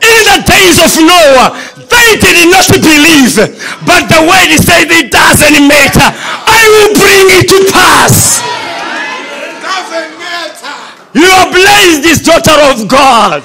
In the days of Noah, they did not believe, but the word said it doesn't matter. I will bring it to pass. Doesn't matter. You are blessed, this daughter of God.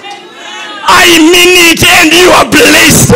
I mean it, and you are blessed.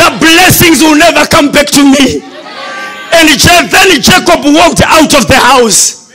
The blessings will never come back to me. And then Jacob walked out of the house.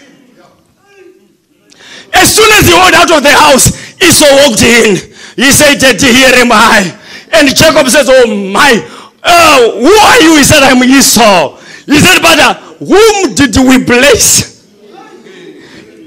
As soon as he walked out of the house, Esau walked in. He said, here am I. And Jacob says, Oh my, uh, who are you? He said, I'm Esau. He said, But whom did we bless?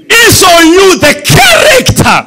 Esau knew the character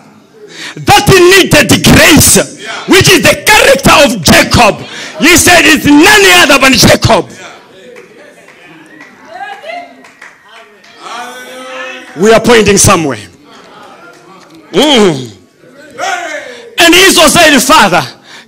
that needed grace, which is the character of Jacob. He said, It's none other than Jacob. We are pointing somewhere. Mm. And Esau said, Father,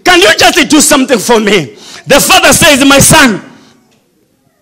can you just do something for me? The father says, My son,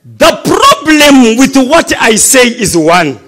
the problem with what I say is one.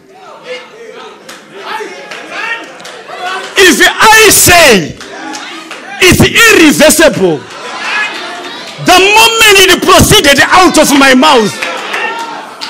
If I say it's irreversible, the moment it proceeded out of my mouth,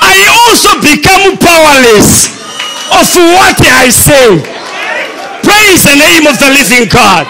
I also become powerless of what I say. Praise the name of the living God.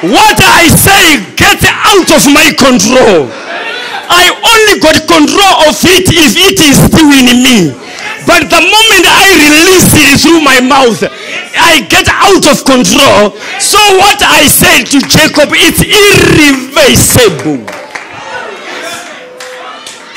What I say gets out of my control. I only got control of it if it is still in me. But the moment I release it through my mouth, I get out of control. So what I said to Jacob, it's irreversible.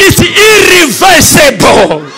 It's irreversible.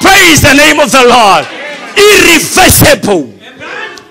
Praise the name of the Lord. Irreversible.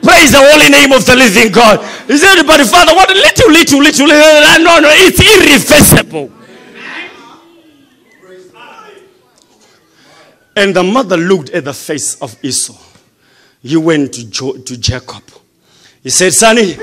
Praise the holy name of the living God. Is everybody, Father, what little, little, little, little, no, no, it's irreversible. And the mother looked at the face of Esau. He went to, jo- to Jacob. He said, Sonny,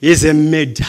he's a murderer.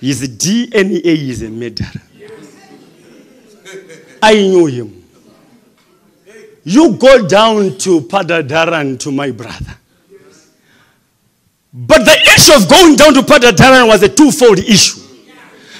His DNA is a murderer. I knew him. You go down to Padanaram to my brother. But the issue of going down to Padanaram was a twofold issue.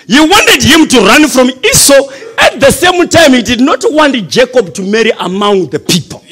You wanted him to run from Esau. At the same time, he did not want Jacob to marry among the people.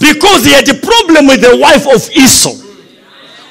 Because he had a problem with the wife of Esau,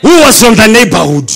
who was from the neighborhood.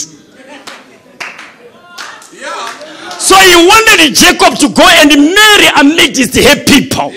So he wanted Jacob to go and marry amidst her people.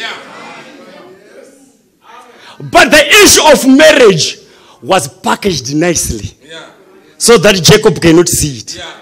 But the issue of marriage was packaged nicely so that Jacob cannot see it.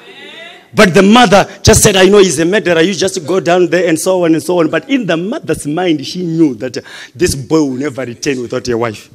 But the mother just said, I know he's a murderer. You just go down there and so on and so on. But in the mother's mind, she knew that uh, this boy will never return without a wife.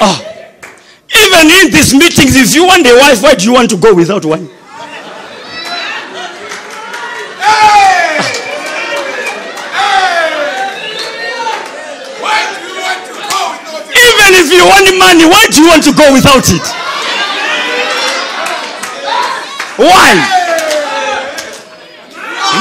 Ah. Even in these meetings, if you want a wife, why do you want to go without one? Why do you want to go without it? Even if you want money, why do you want to go without it? Why?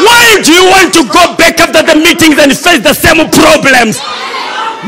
Why do you want to go back after the meetings and face the same problems?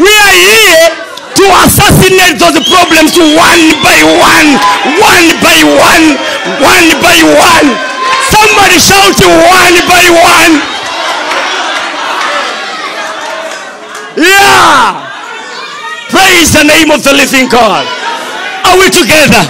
We are here to assassinate those problems one by one, one by one, one by one. Somebody shout one by one. Yeah. Praise the name of the living God. Are we together?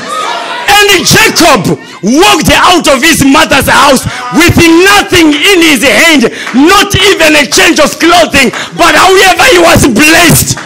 And Jacob walked out of his mother's house with nothing in his hand, not even a change of clothing, but however he was blessed.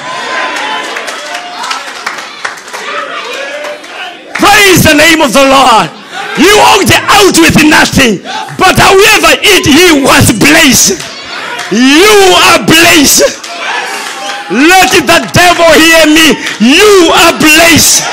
Praise the name of the Lord. He walked out with nothing, but however it he was blessed. You are blessed. Let the devil hear me. You are blessed.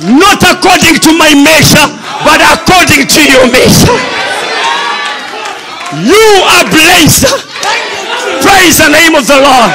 Not according to my measure, but according to your measure. You are blessed. Praise the name of the Lord.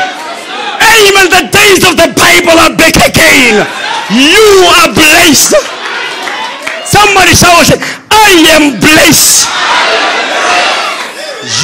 Amen. The days of the Bible are back again. You are blessed. Somebody shout, I am blessed.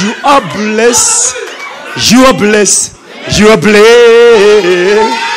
You are blessed. You are blessed. You are blessed.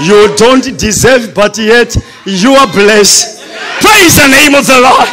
You don't deserve, but yet you are blessed. Praise the name of the Lord.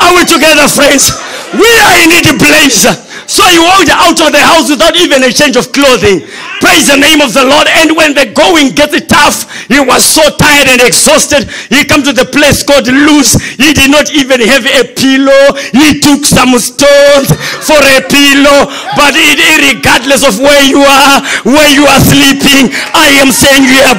Are we together, friends? We are in it place. So he walked out of the house without even a change of clothing. Praise the name of the Lord. And when the going gets tough, he was so tired and exhausted. He come to the place called Luz. He did not even have a pillow. He took some stones for a pillow. But it, regardless of where you are, where you are sleeping, I am saying you are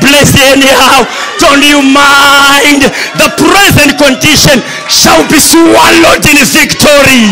blessed anyhow. Don't you mind? The present condition shall be swallowed in victory.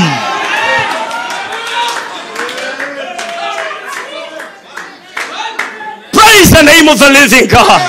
Praise the name of the living God.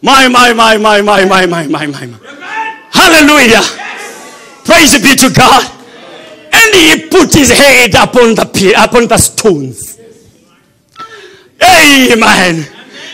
My, my, my, my, my, my, my, my, my. Hallelujah. Praise be to God. And he put his head upon the upon the stones. Amen.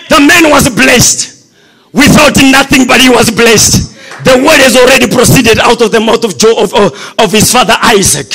The man was blessed without nothing, but he was blessed. The word has already proceeded out of the mouth of, Joe, of, of his father Isaac.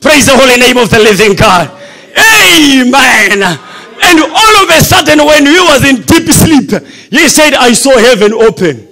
Praise the holy name of the living God. Amen. And all of a sudden, when he was in deep sleep, he said, I saw heaven open.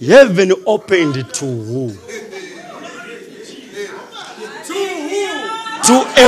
Heaven opened to who? To a,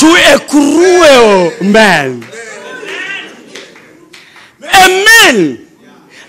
to a cruel man. A man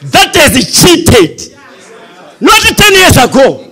that has cheated. Not 10 years ago.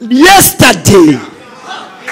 Yesterday.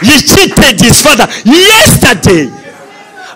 He cheated his father yesterday.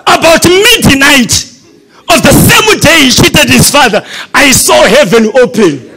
About midnight of the same day he cheated his father, I saw heaven open.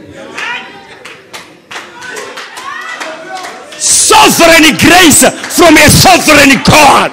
Sovereign grace from a sovereign God.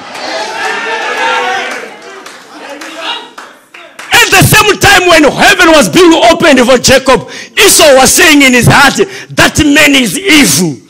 At the same time, when heaven was being opened for Jacob, Esau was saying in his heart, That man is evil.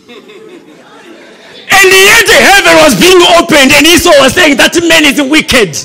And yet heaven was being opened, and Esau was saying, That man is wicked.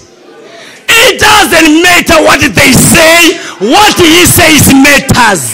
It doesn't matter what they say, what he says matters.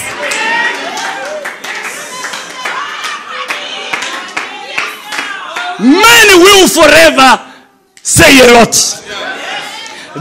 Men will forever say a lot.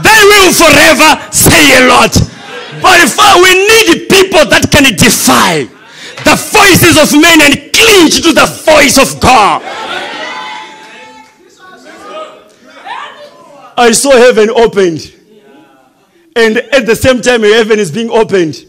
They will forever say a lot. But if we need people that can defy the voices of men and cling to the voice of God. I saw heaven opened. And at the same time, heaven is being opened.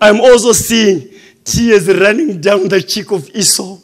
I'm also seeing tears running down the cheek of Esau.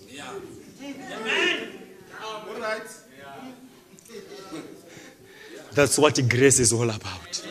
That's what grace is all about.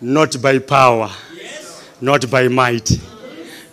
Not by power, not by might,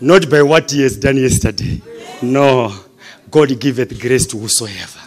not by what he has done yesterday. No, God giveth grace to whosoever.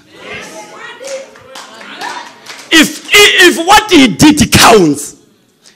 If, if what he did counts,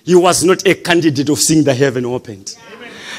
he was not a candidate of seeing the heaven opened.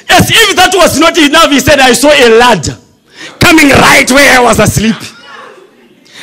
Yes, if that was not enough, he said, I saw a ladder coming right where I was asleep.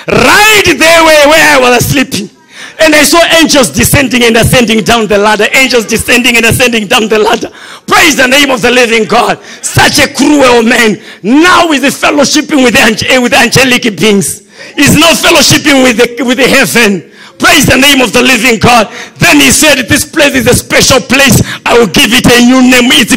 Right there where, where I was sleeping. And I saw angels descending and ascending down the ladder. Angels descending and ascending down the ladder. Praise the name of the living God. Such a cruel man. Now is fellowshipping with the, with the angelic beings. Is not fellowshipping with the, with the heaven. Praise the name of the living God. Then he said, This place is a special place. I will give it a new name. It's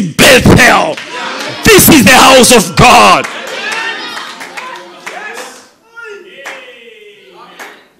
Bethel. This is the house of God.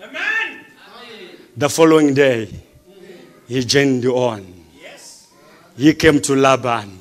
Amen. The following day, he journeyed on. He came to Laban.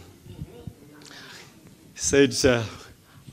He said,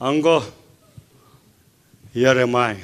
Uncle, here am I.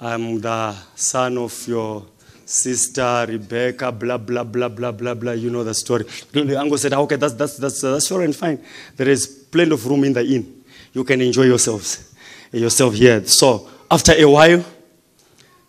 I'm the son of your sister Rebecca, blah, blah, blah, blah, blah, blah. You know the story. The uncle said, Okay, that's, that's, that's, that's sure and fine. There is plenty of room in the inn. You can enjoy yourselves, yourself here. So, after a while,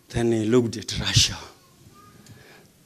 then he looked at Rachel.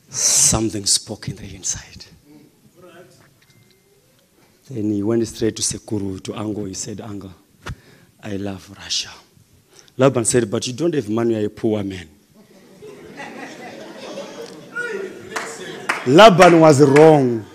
Something spoke in the inside. Then he went straight to Sekuru, to Ango. He said, Ango, I love Rachel. Laban said, But you don't have money, you're a poor man. Laban was wrong.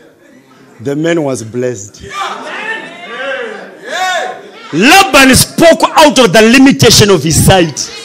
The man was blessed. Laban spoke out of the limitation of his sight.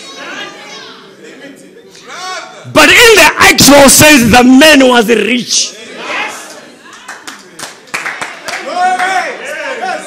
But in the actual sense, the man was rich.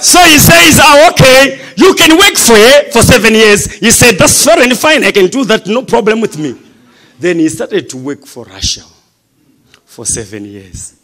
So he says, oh, okay, you can work for for seven years. He said, that's fair and fine. I can do that, no problem with me. Then he started to work for Rachel for seven years.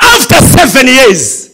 After seven years,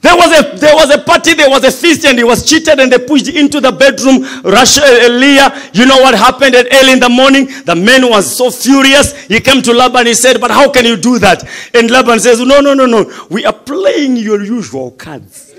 there was a there was a party, there was a feast, and he was cheated, and they pushed into the bedroom. Rachel, uh, Leah, you know what happened at early in the morning? The man was so furious. He came to Laban. He said, "But how can you do that?" And Laban says, "No, no, no, no. We are playing your usual cards.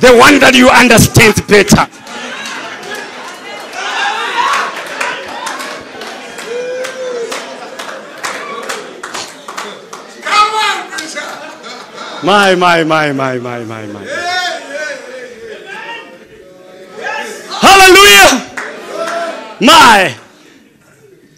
The one that you understand better." Come on, preacher. My, my, my, my, my, my, my. Hallelujah. My.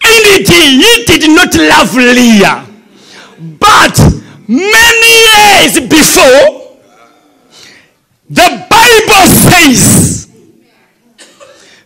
And he, he did not love Leah. But many years before, the Bible says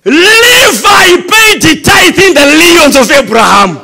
Levi paid the tithe in the legions of Abraham.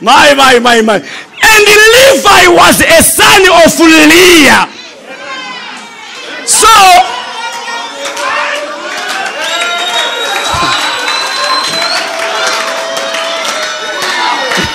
My, my, my, my. And Levi was a son of Leah. So,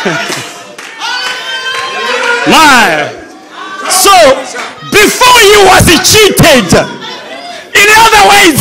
my. So, before he was cheated, in other words,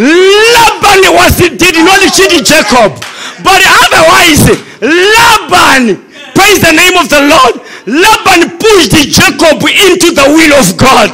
Laban was, did not cheat Jacob, But otherwise, Laban, praise the name of the Lord, Laban pushed Jacob into the will of God.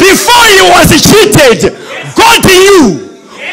Before he was cheated, God knew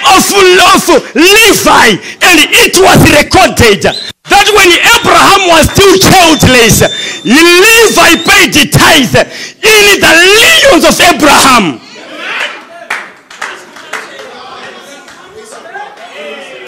of, of Levi, and it was recorded that when Abraham was still childless, Levi paid the tithe in the legions of Abraham.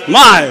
My,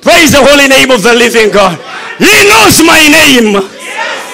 praise the holy name of the living God. He knows my name.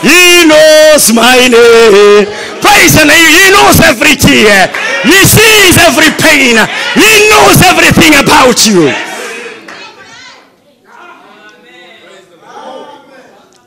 He knows my name. Praise the name. He knows every tear. He sees every pain. He knows everything about you.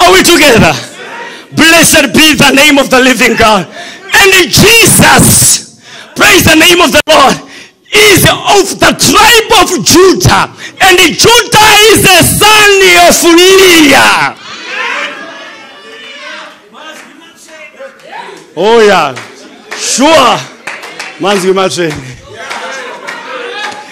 Are we together? Blessed be the name of the living God. And Jesus, praise the name of the Lord, is of the tribe of Judah. And Judah is the son of Leah. Oh yeah. Sure. Manzi Matre.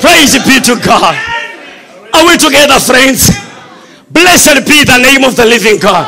Praise be to God. Are we together, friends? Blessed be the name of the living God.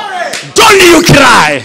Don't you cry.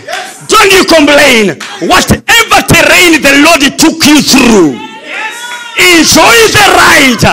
Don't you complain. Whatever terrain the Lord took you through, enjoy the ride.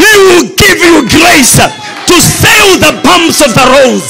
He will give you grace to sail the bumps of the road.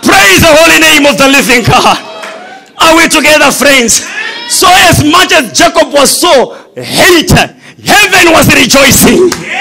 Praise the holy name of the living God. Are we together, friends? So, as much as Jacob was so hated, heaven was rejoicing.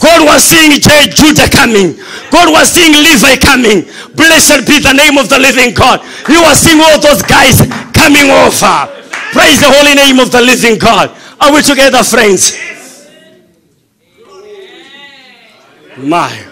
God was seeing Judah coming. God was seeing Levi coming. Blessed be the name of the living God. He was seeing all those guys coming over. Praise the holy name of the living God. Are we together, friends? My.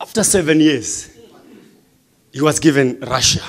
After seven years, he was given Rachel.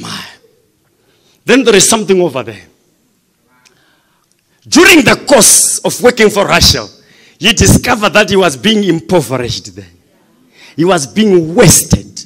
My. Then there is something over there. During the course of working for Rachel, he discovered that he was being impoverished there. He was being wasted.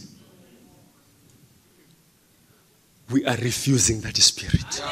We are refusing that spirit.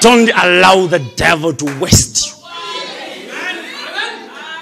Don't allow the devil to waste you.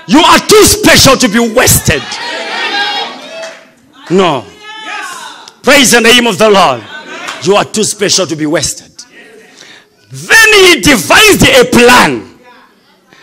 You are too special to be wasted. No. Praise the name of the Lord. You are too special to be wasted. Then he devised a plan.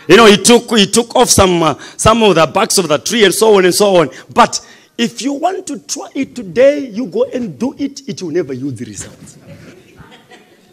You know, he took he took off some uh, some of the barks of the tree and so on and so on. But if you want to try it today, you go and do it. It will never yield the results.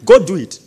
Go do it.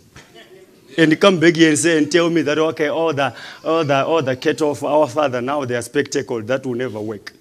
And come back here and say and tell me that okay, all the all the all the cattle of our father now they are spectacle. That will never work.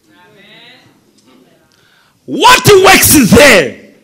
What works there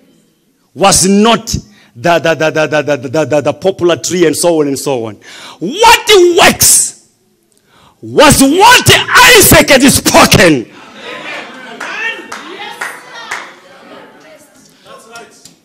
was not the, the, the, the, the, the, the, the poplar tree and so on and so on. What works was what Isaac had spoken.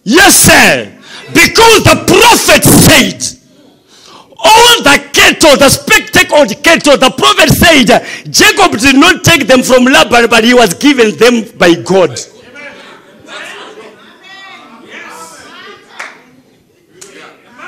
Yes, sir. Because the prophet said, all the cattle, the spectacle cattle, the prophet said, Jacob did not take them from Laban, but he was given them by God.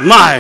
My.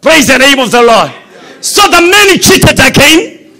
Praise the name of the Lord. So the men cheated again.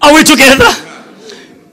Are we together?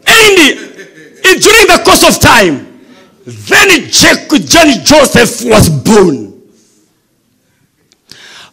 And in- during the course of time, then Jacob, John Joseph was born.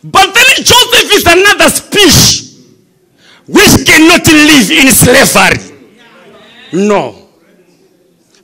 But then Joseph is another species which cannot live in slavery. No.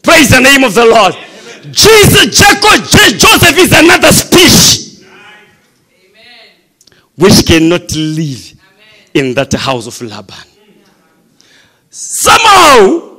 Praise the name of the Lord. Jesus, Jacob, Joseph is another species which cannot live in that house of Laban. Somehow,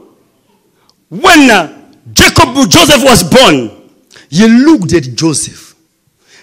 when uh, Jacob Joseph was born, he looked at Joseph.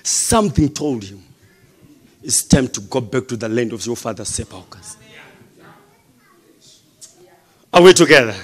Something told him, it's time to go back to the land of your father's sepulchres. Are we together?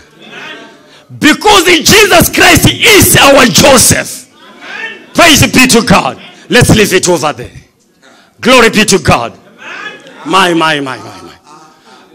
Because in Jesus Christ is our Joseph. Praise be to God. Let's leave it over there. Glory be to God. My, my, my, my, my.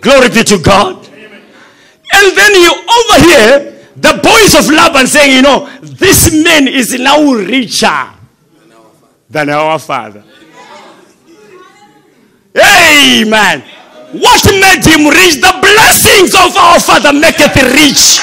Glory be to God. And then you overhear The voice of Laban saying, you know, this man is now richer than our father. Amen. What made him rich? The blessings of our father maketh rich.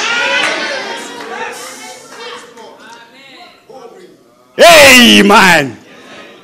Amen.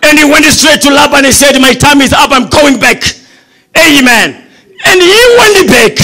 And he went straight to Laban and said, My time is up, I'm going back. Amen. And he went back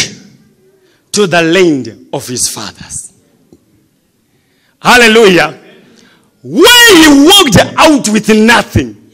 to the land of his fathers. Hallelujah. When he walked out with nothing,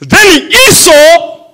then Esau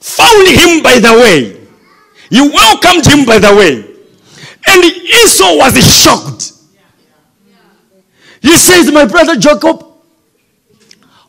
found him by the way. He welcomed him by the way. And Esau was shocked. He says, My brother Jacob,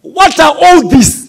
what are all these?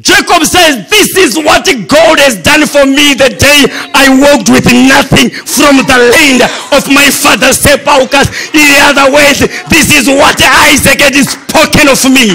Jacob says, This is what God has done for me the day I walked with nothing from the land of my father sepulchres. In other words, this is what Isaac had spoken of me.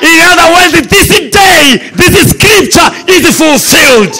In other words, this day, this scripture is fulfilled.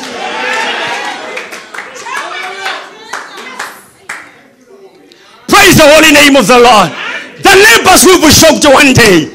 Praise the holy name of the Lord. The neighbors will be shocked one day.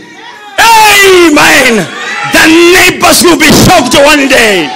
Amen. The neighbors will be shocked one day.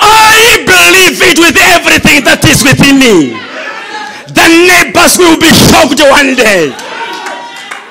I believe it with everything that is within me. The neighbors will be shocked one day.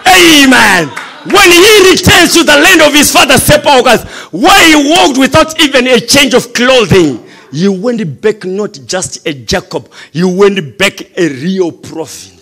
Amen. When he returns to the land of his father sepulchres, where he walked without even a change of clothing, he went back not just a Jacob, he went back a real prophet.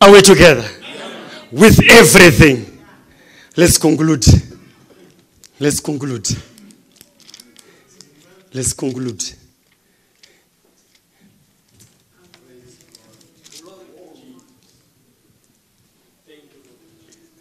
Are we together? With everything. Let's conclude. Let's conclude. Let's conclude.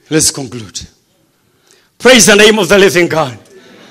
Let's conclude. Praise the name of the living God.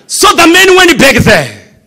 So the man went back there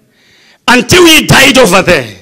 until he died over there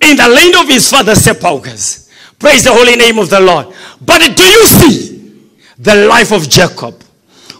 in the land of his father sepulchres. Praise the holy name of the Lord. But do you see the life of Jacob?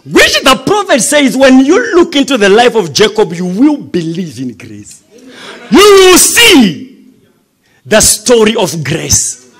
Which the prophet says, when you look into the life of Jacob, you will believe in grace. You will see the story of grace.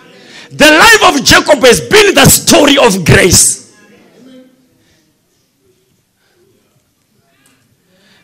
The life of Jacob has been the story of grace.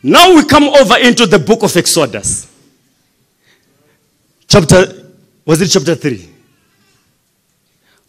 Now we come over into the book of Exodus. Chapter, was it chapter 3?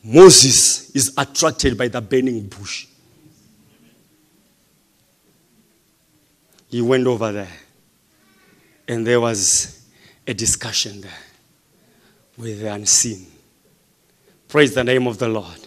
Moses is attracted by the burning bush. He went over there, and there was a discussion there with the unseen. Praise the name of the Lord.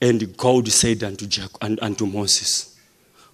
And God said unto, Jacob, and unto Moses,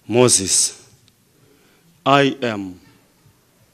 Moses, I am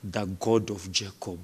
the God of Jacob.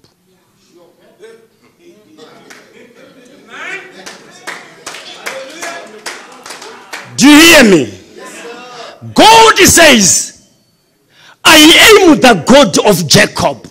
Do you hear me? God says, I am the God of Jacob.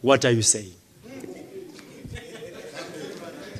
What are you saying?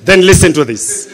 Then listen to this.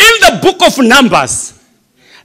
In the book of Numbers,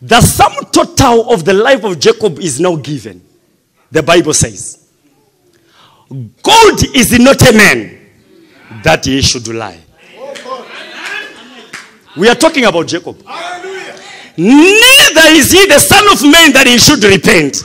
the sum total of the life of Jacob is now given. The Bible says, God is not a man that he should lie. We are talking about Jacob. Neither is he the son of man that he should repent.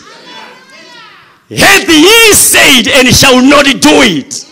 Hath he said and shall not do it?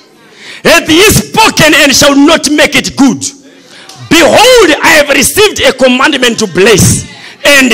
Hath he spoken and shall not make it good? Behold, I have received a commandment to bless, and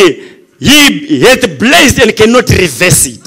he hath blessed and cannot reverse it.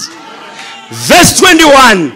Verse 21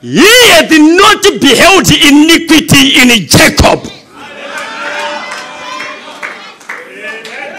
He hath not beheld iniquity in Jacob.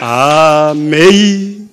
Amazing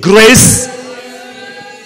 grace,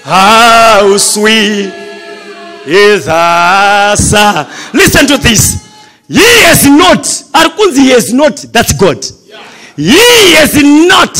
how sweet is sound. Listen to this. He has not, Arkunzi, he has not, that's God. He has not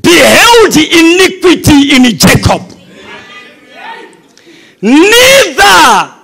beheld iniquity in Jacob. Neither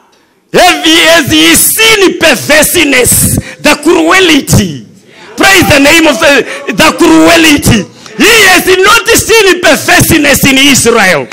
have he, he seen perverseness, the cruelty praise the name of the, the cruelty. He has not seen perverseness in Israel.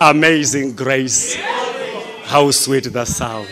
Amazing grace. How sweet the sound.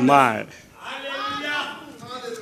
My.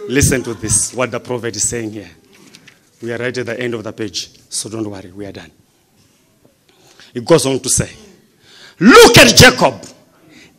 Listen to this, what the prophet is saying here. We are right at the end of the page, so don't worry, we are done. It goes on to say, Look at Jacob,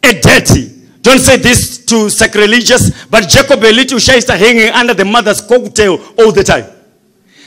a dirty don't say this to sacrilegious, but Jacob, a little shyster hanging under the mother's cocktail all the time.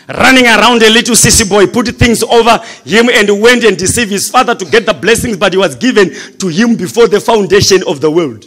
Running around a little sissy boy, put things over him and went and deceived his father to get the blessings, but he was given to him before the foundation of the world.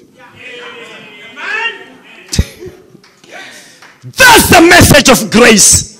That's the message of grace.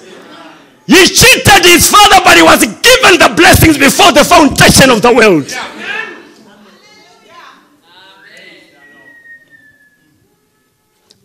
He cheated his father, but he was given the blessings before the foundation of the world.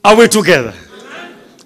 Are we together?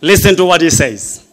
Listen to what he says.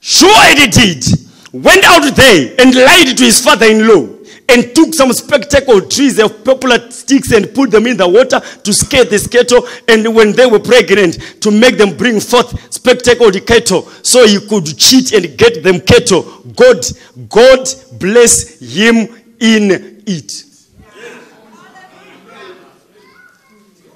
Sure, he did. Went out there and lied to his father in law and took some spectacle trees of poplar sticks and put them in the water to scare the cattle. And when they were pregnant, to make them bring forth spectacled cattle so he could cheat and get them cattle. God, God bless him in it.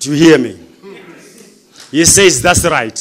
Do you hear me? He says that's right.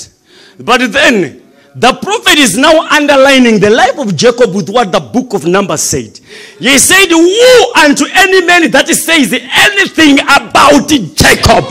But then the prophet is now underlining the life of Jacob with what the book of Numbers said. He said, Woe unto any man that says anything about Jacob.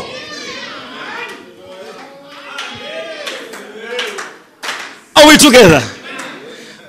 Are we together?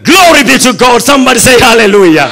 Glory be to God. Somebody say hallelujah.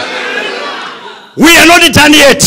We are not done yet.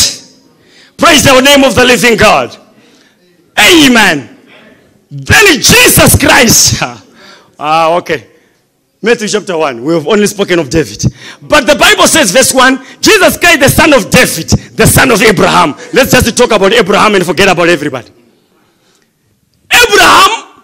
Praise the name of the living God. Amen. Then Jesus Christ. Ah, okay. Matthew chapter 1. We have only spoken of David. But the Bible says, verse 1 Jesus Christ, the son of David, the son of Abraham. Let's just talk about Abraham and forget about everybody. Abraham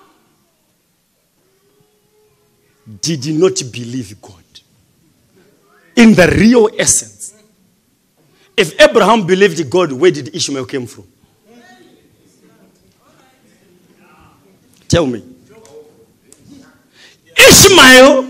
did not believe God in the real essence. If Abraham believed God, where did Ishmael come from? Tell me. Ishmael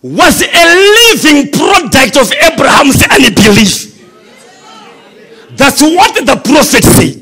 was a living product of Abraham's unbelief. That's what the prophet said.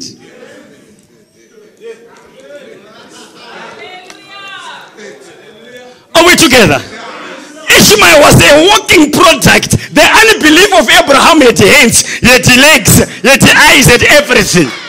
Are we together? Ishmael was a walking product. The unbelief of Abraham had hands, had legs, had eyes, had everything.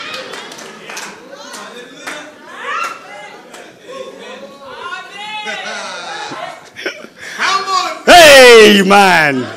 Amen.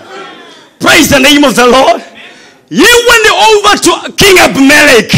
Praise the name of the Lord. He went over to King Abimelech.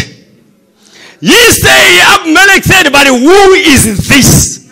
He say, Abimelech said, but who is this?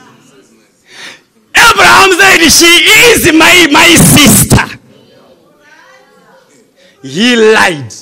Abraham said, she is my, my sister. He lied.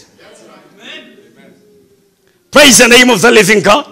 Praise the name of the living God.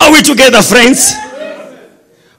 Are we together, friends?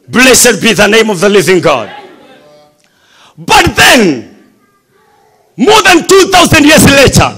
Blessed be the name of the living God. Then, more than 2,000 years later,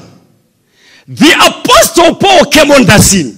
the apostle Paul came on the scene.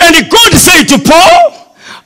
And God said to Paul,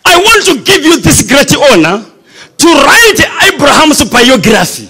I want to give you this great honor to write Abraham's biography.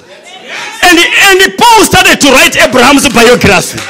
And, and Paul started to write Abraham's biography.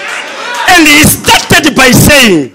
And he started by saying,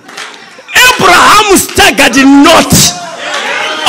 Abraham staggered not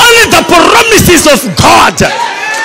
only the promises of God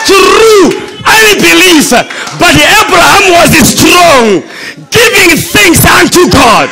through unbelief, but Abraham was strong, giving thanks unto God.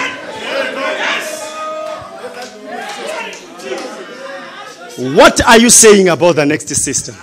What are you saying about the next system?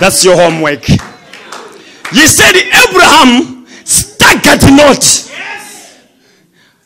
That's your homework. You said Abraham staggered not.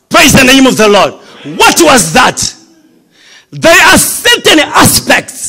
Praise the name of the Lord. What was that? There are certain aspects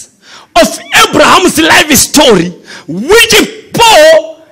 of Abraham's life story which Paul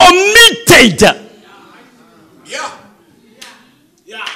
omitted. Yeah. Yeah.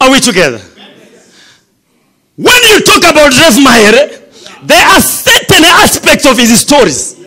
Are we together? When you talk about Rev Maher, there are certain aspects of his stories,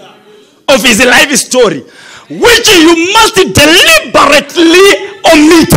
of his life story, which you must deliberately omit.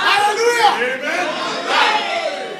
Hallelujah.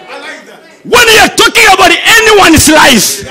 I like that. When you are talking about anyone's life,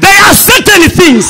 there are certain things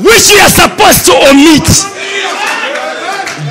which you are supposed to omit.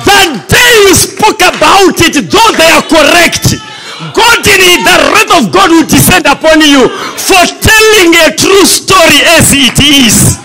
The day you spoke about it, though they are correct, God in it, the wrath of God will descend upon you for telling a true story as it is.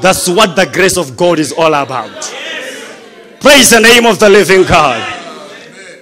That's what the grace of God is all about. Praise the name of the living God.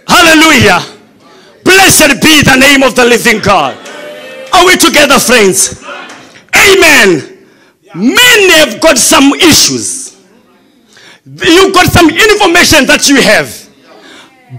Hallelujah. Blessed be the name of the living God. Are we together, friends? Amen. Many have got some issues. You've got some information that you have.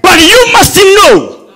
But you must know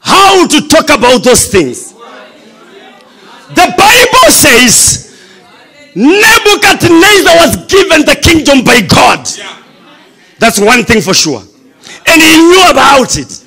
how to talk about those things. The Bible says Nebuchadnezzar was given the kingdom by God. That's one thing for sure. And he knew about it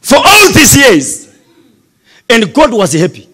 for all these years. And God was happy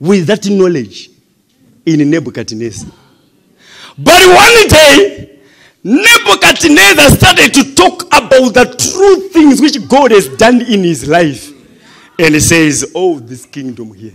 with that knowledge in Nebuchadnezzar. But one day, Nebuchadnezzar started to talk about the true things which God has done in his life. And he says, Oh, this kingdom here.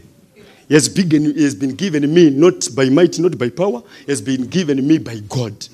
He has, been, given me not by might, not by power, he has been given me by God.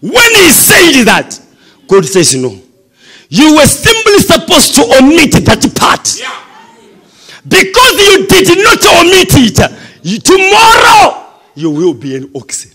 When he said that, God says, No. You were simply supposed to omit that part. Because you did not omit it, tomorrow you will be an oxen.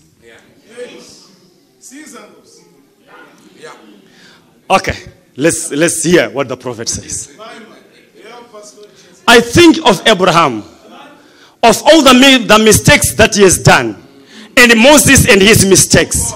Okay, let's, let's hear what the prophet says. I think of Abraham, of all the, the mistakes that he has done, and Moses and his mistakes.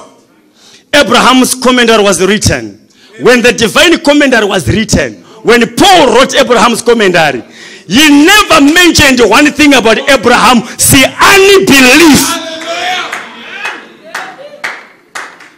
Abraham's commentary was written. When the divine commentary was written, when Paul wrote Abraham's commentary, he never mentioned one thing about Abraham, see, unbelief.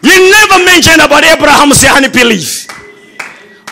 He never mentioned about Abraham, see, unbelief.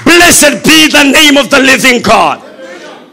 Blessed be the name of the living God.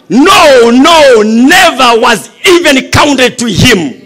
No, no, never was even counted to him.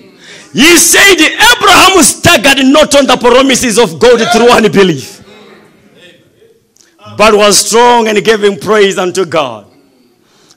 He said Abraham staggered not on the promises of God through unbelief, but was strong and gave him praise unto God.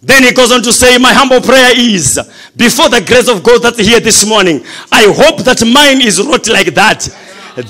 Then he goes on to say, My humble prayer is before the grace of God that's here this morning, I hope that mine is wrought like that,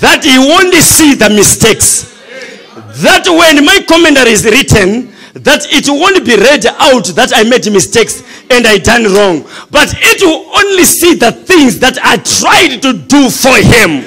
that he won't see the mistakes that when my commentary is written that it won't be read out that i made mistakes and i done wrong but it will only see the things that i tried to do for him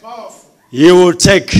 Powerful. he will take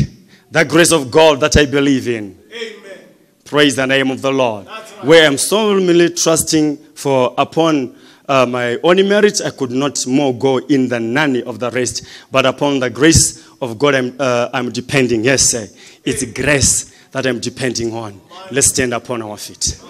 the grace of god that i believe in Amen. praise the name of the lord where i'm solemnly trusting for upon uh, my own merit i could not more go in than none of the rest but upon the grace of god i'm, uh, I'm depending. Yes sir. It's grace that i'm depending on. Let's stand upon our feet.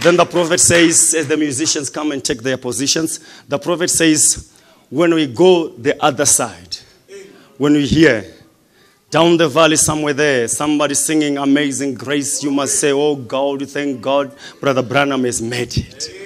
Then the prophet says, as the musicians come and take their positions, the prophet says, when we go the other side, when we hear down the valley somewhere there, somebody singing Amazing Grace, you must say, Oh God, thank God, Brother Branham has made it.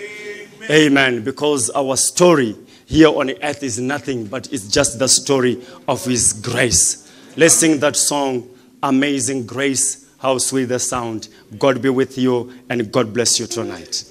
Amen. Because our story here on earth is nothing but it's just the story of His grace. Let's sing that song, Amazing Grace. How sweet the sound. God be with you and God bless you tonight.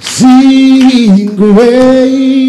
Sing grace,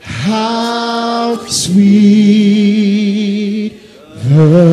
how sweet the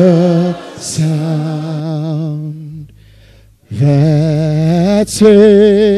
saved